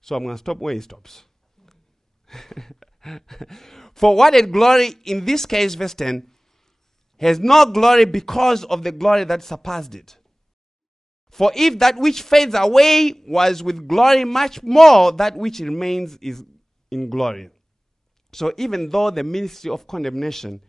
So I'm going to stop where he stops. For what had glory in this case, verse 10, has no glory because of the glory that surpassed it. For if that which fades away was with glory, much more that which remains is in glory. So even though the ministry of condemnation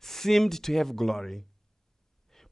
seemed to have glory,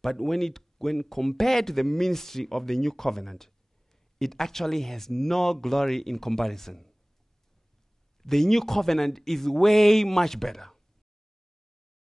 but when it when compared to the ministry of the new covenant, it actually has no glory in comparison. The new covenant is way much better,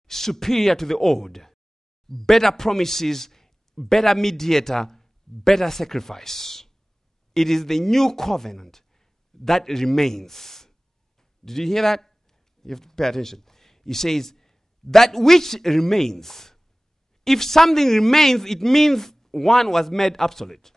superior to the old, better promises, better mediator, better sacrifice. It is the new covenant that remains. Did you hear that? You have to pay attention. He says, that which remains. If something remains, it means one was made obsolete.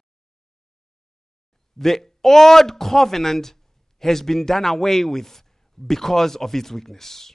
The old covenant has been done away with because of its weakness.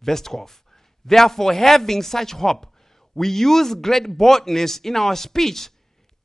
Verse 12. Therefore, having such hope, we use great boldness in our speech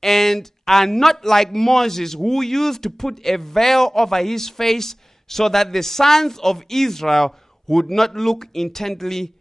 and are not like Moses, who used to put a veil over his face so that the sons of Israel would not look intently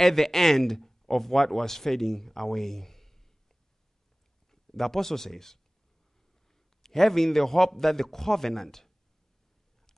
at the end of what was fading away. The apostle says, having the hope that the covenant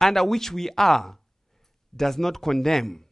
under which we are does not condemn,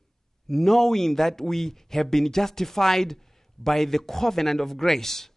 knowing that we have been justified by the covenant of grace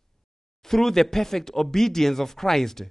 through the perfect obedience of Christ,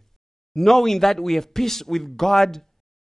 knowing that we have peace with God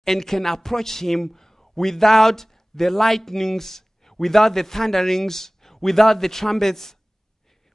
and can approach Him without the lightnings, without the thunderings, without the trumpets.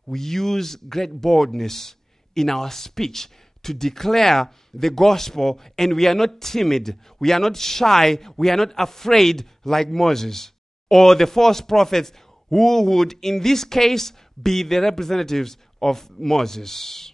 We use great boldness in our speech to declare the gospel, and we are not timid, we are not shy, we are not afraid like Moses or the false prophets who would, in this case, be the representatives of Moses.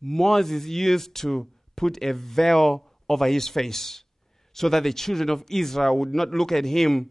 Moses used to put a veil over his face so that the children of Israel would not look at him.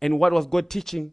And what was God teaching?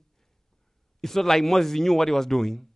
It's not like Moses knew what he was doing.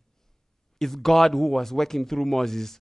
It's God who was working through Moses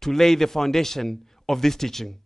to lay the foundation of this teaching.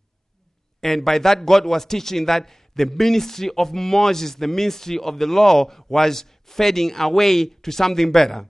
And by that, God was teaching that the ministry of Moses, the ministry of the law, was fading away to something better.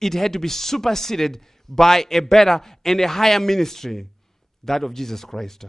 It had to be superseded by a better and a higher ministry, that of Jesus Christ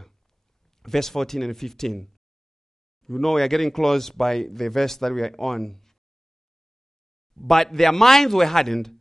verse 14 and 15. You know, we are getting close by the verse that we are on. But their minds were hardened,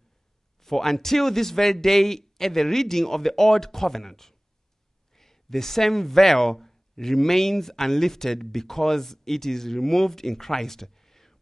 for until this very day, at the reading of the Old Covenant, the same veil remains unlifted because it is removed in Christ.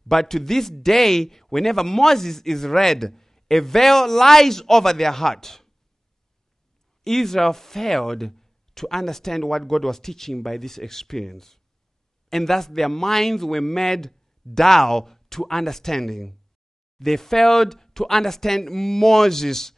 But to this day, whenever Moses is read, a veil lies over their heart. Israel failed to understand what God was teaching by this experience. And thus their minds were made dull to understanding. They failed to understand Moses,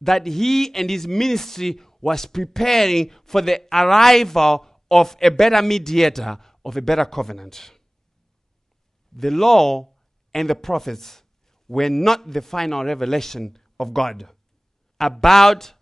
that he and his ministry was preparing for the arrival of a better mediator, of a better covenant. The law and the prophets were not the final revelation of God about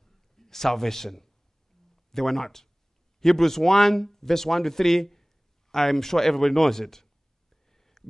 salvation. They were not. Hebrews 1, verse 1 to 3, I'm sure everybody knows it.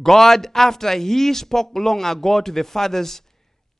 God, after He spoke long ago to the fathers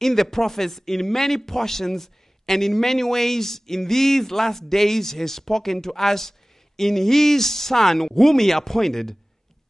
in the prophets in many portions and in many ways in these last days, has spoken to us in His Son, whom He appointed,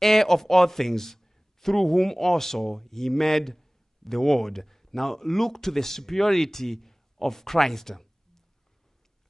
heir of all things, through whom also He made the world. Now look to the superiority of Christ.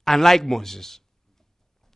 Unlike Moses,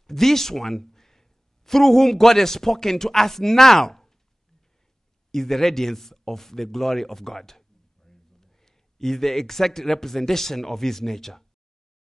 this one, through whom God has spoken to us now, is the radiance of the glory of God. Is the exact representation of his nature.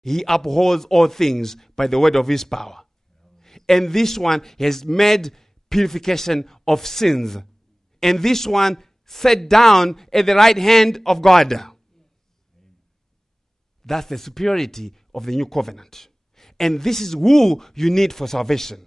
He upholds all things by the word of his power. And this one has made purification of sins. And this one sat down at the right hand of God. That's the superiority of the new covenant. And this is who you need for salvation.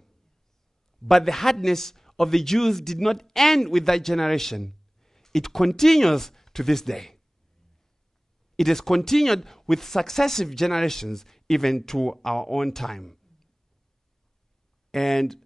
But the hardness of the Jews did not end with that generation, it continues to this day. It has continued with successive generations, even to our own time. And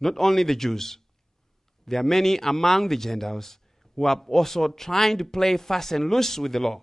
not only the Jews, there are many among the Gentiles who are also trying to play fast and loose with the law.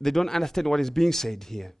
They don't understand what is being said here.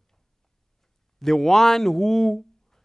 The one who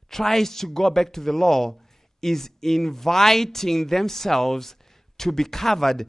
tries to go back to the law is inviting themselves to be covered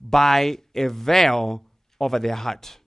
by a veil over their heart.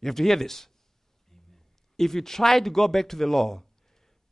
You have to hear this. If you try to go back to the law,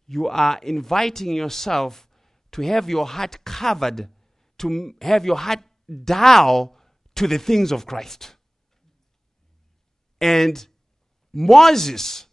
you are inviting yourself to have your heart covered, to have your heart down to the things of Christ. And Moses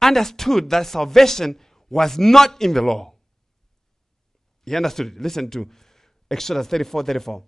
understood that salvation was not in the law. He understood. Listen to Exodus 34 34.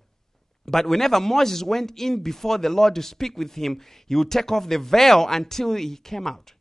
But whenever Moses went in before the Lord to speak with him, he would take off the veil until he came out.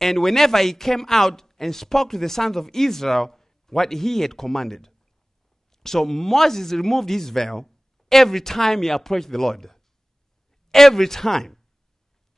And whenever he came out and spoke to the sons of Israel what he had commanded. So Moses removed his veil every time he approached the Lord. Every time.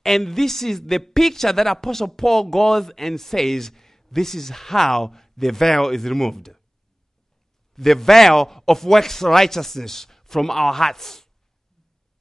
And this is the picture that Apostle Paul goes and says this is how the veil is removed. The veil of works righteousness from our hearts.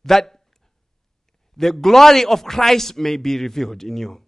That the glory of Christ may be revealed in you.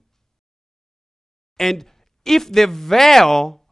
And if the veil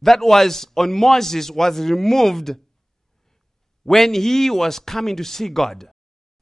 that was on Moses was removed when he was coming to see God,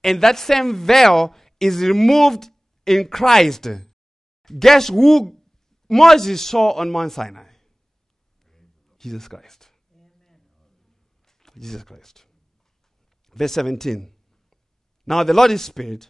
and that same veil is removed in Christ, guess who Moses saw on Mount Sinai? Jesus Christ. Jesus Christ. Verse 17. Now the Lord is Spirit,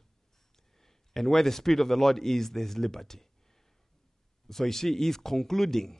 and where the Spirit of the Lord is, there's liberty. So you see, he's concluding,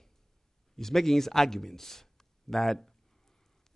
he's making his arguments that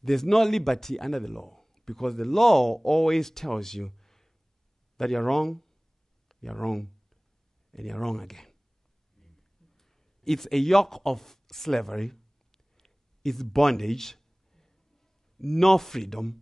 there's no liberty under the law because the law always tells you that you're wrong, you're wrong, and you're wrong again. It's a yoke of slavery, it's bondage, no freedom.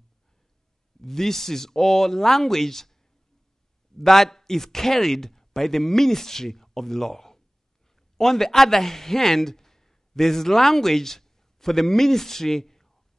This is all language that is carried by the ministry of the law. On the other hand, there's language for the ministry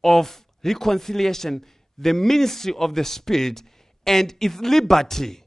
of reconciliation, the ministry of the Spirit, and its liberty.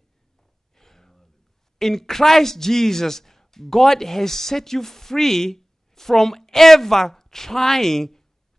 In Christ Jesus, God has set you free from ever trying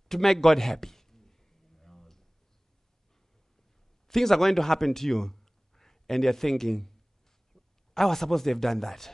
to make God happy. Things are going to happen to you, and you're thinking, I was supposed to have done that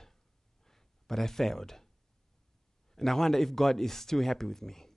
but I failed. And I wonder if God is still happy with me.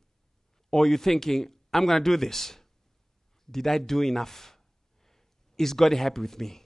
Or you're thinking, I'm going to do this. Did I do enough? Is God happy with me?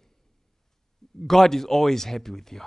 God is always happy with you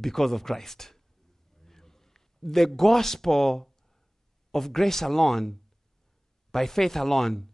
because of Christ. The gospel of grace alone, by faith alone,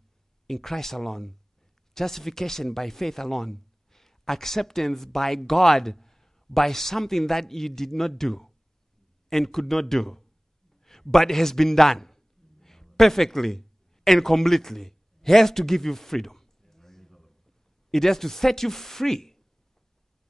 in Christ alone, justification by faith alone, acceptance by God by something that you did not do and could not do, but has been done perfectly and completely. He has to give you freedom. It has to set you free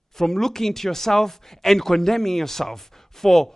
from looking to yourself and condemning yourself for,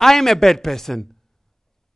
I am a bad person.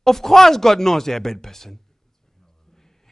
Of course, God knows you're a bad person.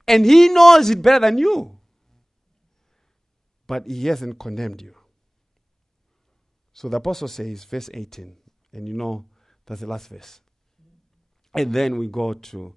And He knows it better than you. But He hasn't condemned you. So the apostle says, verse 18, and you know that's the last verse. And then we go to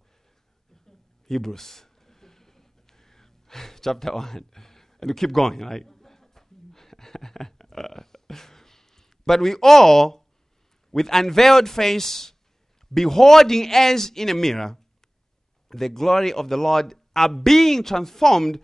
Hebrews chapter 1. And we keep going, right? but we all, with unveiled face, beholding as in a mirror the glory of the Lord, are being transformed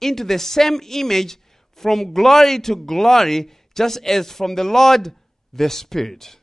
into the same image from glory to glory just as from the Lord the Spirit.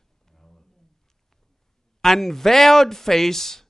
Unveiled face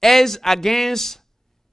as against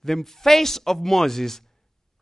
the face of Moses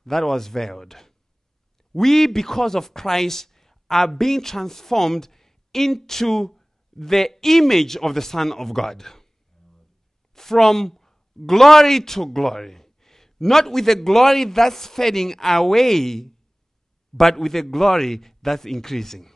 that was veiled. We, because of Christ, are being transformed into the image of the Son of God. From glory to glory. Not with a glory that's fading away, but with a glory that's increasing.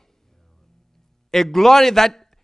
A glory that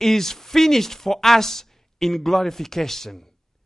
is finished for us in glorification.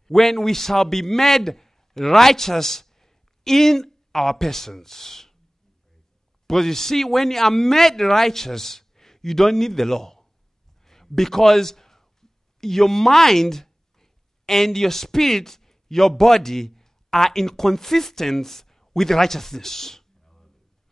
when we shall be made righteous in our persons. Because you see, when you are made righteous, you don't need the law. Because your mind and your spirit, your body, are inconsistent with righteousness.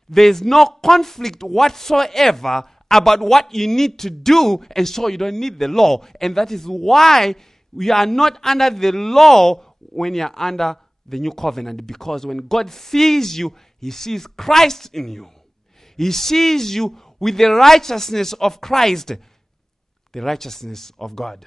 There is no conflict whatsoever about what you need to do, and so you don't need the law. And that is why we are not under the law when you're under the new covenant, because when God sees you, He sees Christ in you. He sees you with the righteousness of Christ, the righteousness of God.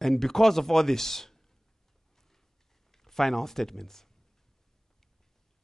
And because of all this, final statements.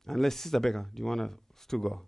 Unless Sister Becca, do you want to still go?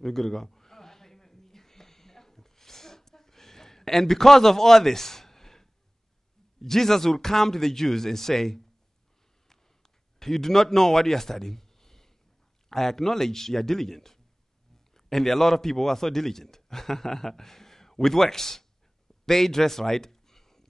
We're good to go. and because of all this, Jesus will come to the Jews and say, You do not know what you are studying. I acknowledge you are diligent. And there are a lot of people who are so diligent with works. They dress right,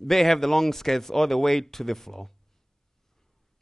they have the long skirts all the way to the floor,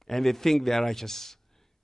and they think they are righteous,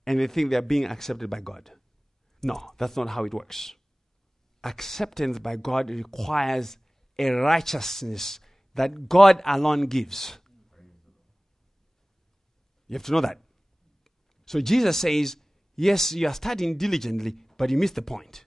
and they think they are being accepted by God. No, that's not how it works. Acceptance by God requires a righteousness that God alone gives. You have to know that. So Jesus says, Yes, you are studying diligently, but you missed the point.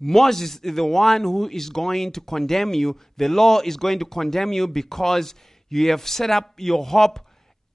Moses is the one who is going to condemn you. The law is going to condemn you because you have set up your hope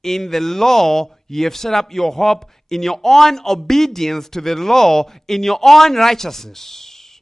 in the law. You have set up your hope in your own obedience to the law, in your own righteousness.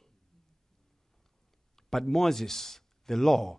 But Moses, the law,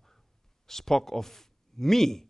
spoke of me,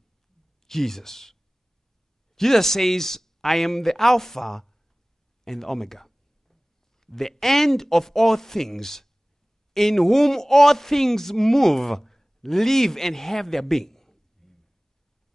Jesus. Jesus says, I am the Alpha and Omega, the end of all things, in whom all things move, live, and have their being.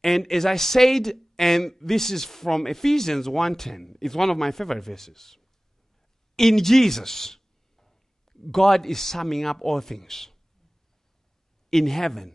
And as I said, and this is from Ephesians 1:10, it's one of my favorite verses. In Jesus, God is summing up all things in heaven,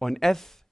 on earth,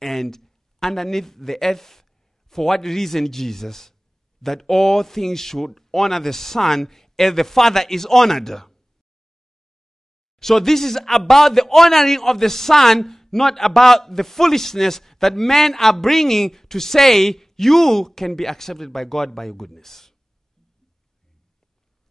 and underneath the earth. For what reason, Jesus? that all things should honor the Son as the Father is honored. So this is about the honoring of the Son, not about the foolishness that men are bringing to say you can be accepted by God by your goodness.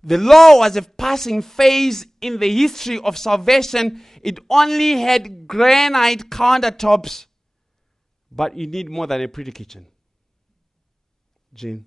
The law was a passing phase in the history of salvation. It only had granite countertops, but you need more than a pretty kitchen. Jean.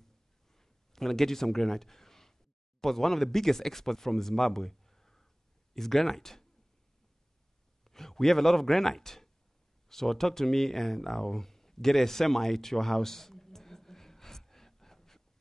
I'm going to get you some granite. But one of the biggest exports from Zimbabwe is granite. We have a lot of granite. So talk to me and I'll get a semi to your house.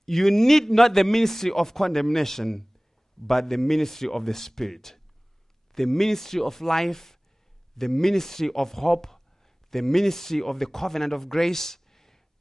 you need not the ministry of condemnation, but the ministry of the Spirit. The ministry of life, the ministry of hope, the ministry of the covenant of grace,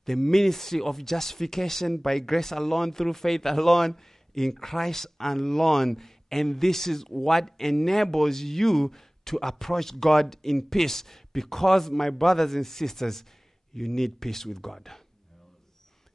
the ministry of justification by grace alone, through faith alone, in Christ alone. And this is what enables you to approach God in peace. Because, my brothers and sisters, you need peace with God.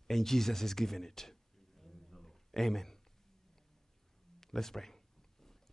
And Jesus has given it. Amen. Let's pray.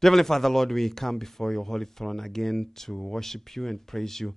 Heavenly Father, Lord, we come before your holy throne again to worship you and praise you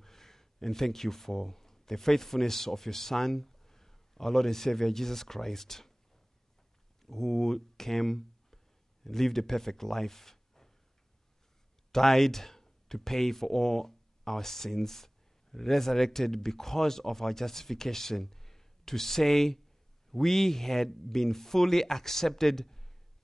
and thank you for the faithfulness of your Son our Lord and Savior Jesus Christ, who came, lived a perfect life, died to pay for all our sins, resurrected because of our justification, to say we had been fully accepted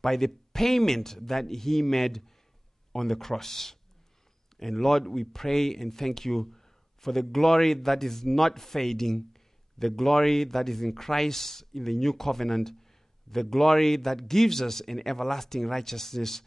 by the payment that He made on the cross. And Lord, we pray and thank you for the glory that is not fading the glory that is in Christ in the new covenant, the glory that gives us an everlasting righteousness,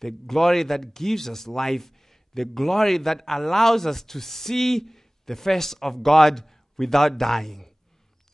the glory that gives us life, the glory that allows us to see the face of God without dying.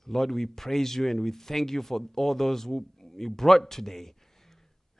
Lord, we praise you and we thank you for all those who you brought today.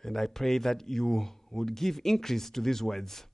And I pray that you would give increase to these words.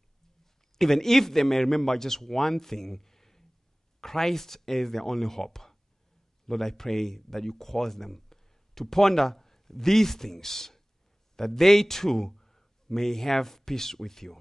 Even if they may remember just one thing, Christ is their only hope. Lord, I pray that you cause them to ponder these things, that they too may have peace with you.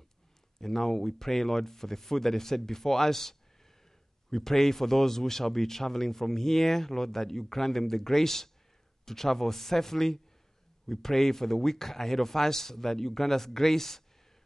And now we pray, Lord, for the food that is set before us. We pray for those who shall be traveling from here, Lord, that you grant them the grace to travel safely. We pray for the week ahead of us, that you grant us grace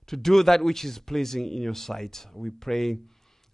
to do that which is pleasing in your sight. We pray,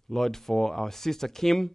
Lord, for our sister Kim.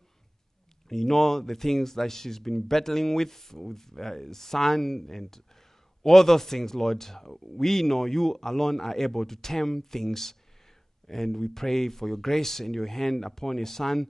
You know the things that she's been battling with, with uh, son and all those things, Lord. We know you alone are able to tame things. And we pray for your grace and your hand upon his son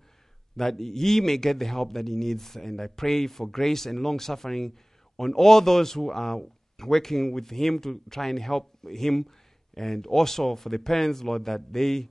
that he may get the help that he needs. And I pray for grace and long suffering on all those who are working with him to try and help him. And also for the parents, Lord, that they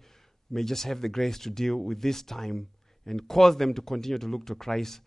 may just have the grace to deal with this time and cause them to continue to look to Christ.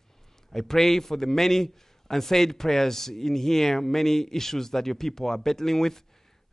I pray for the many unsaid prayers in here, many issues that your people are battling with.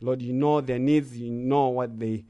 Lord, you know their needs, you know what they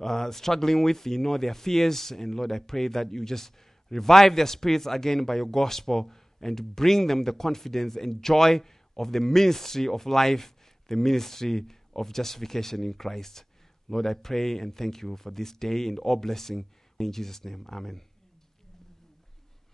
are uh, struggling with, you know their fears. And Lord, I pray that you just revive their spirits again by your gospel and bring them the confidence and joy of the ministry of life, the ministry of justification in Christ. Lord, I pray and thank you for this day and all blessing. In Jesus' name, amen.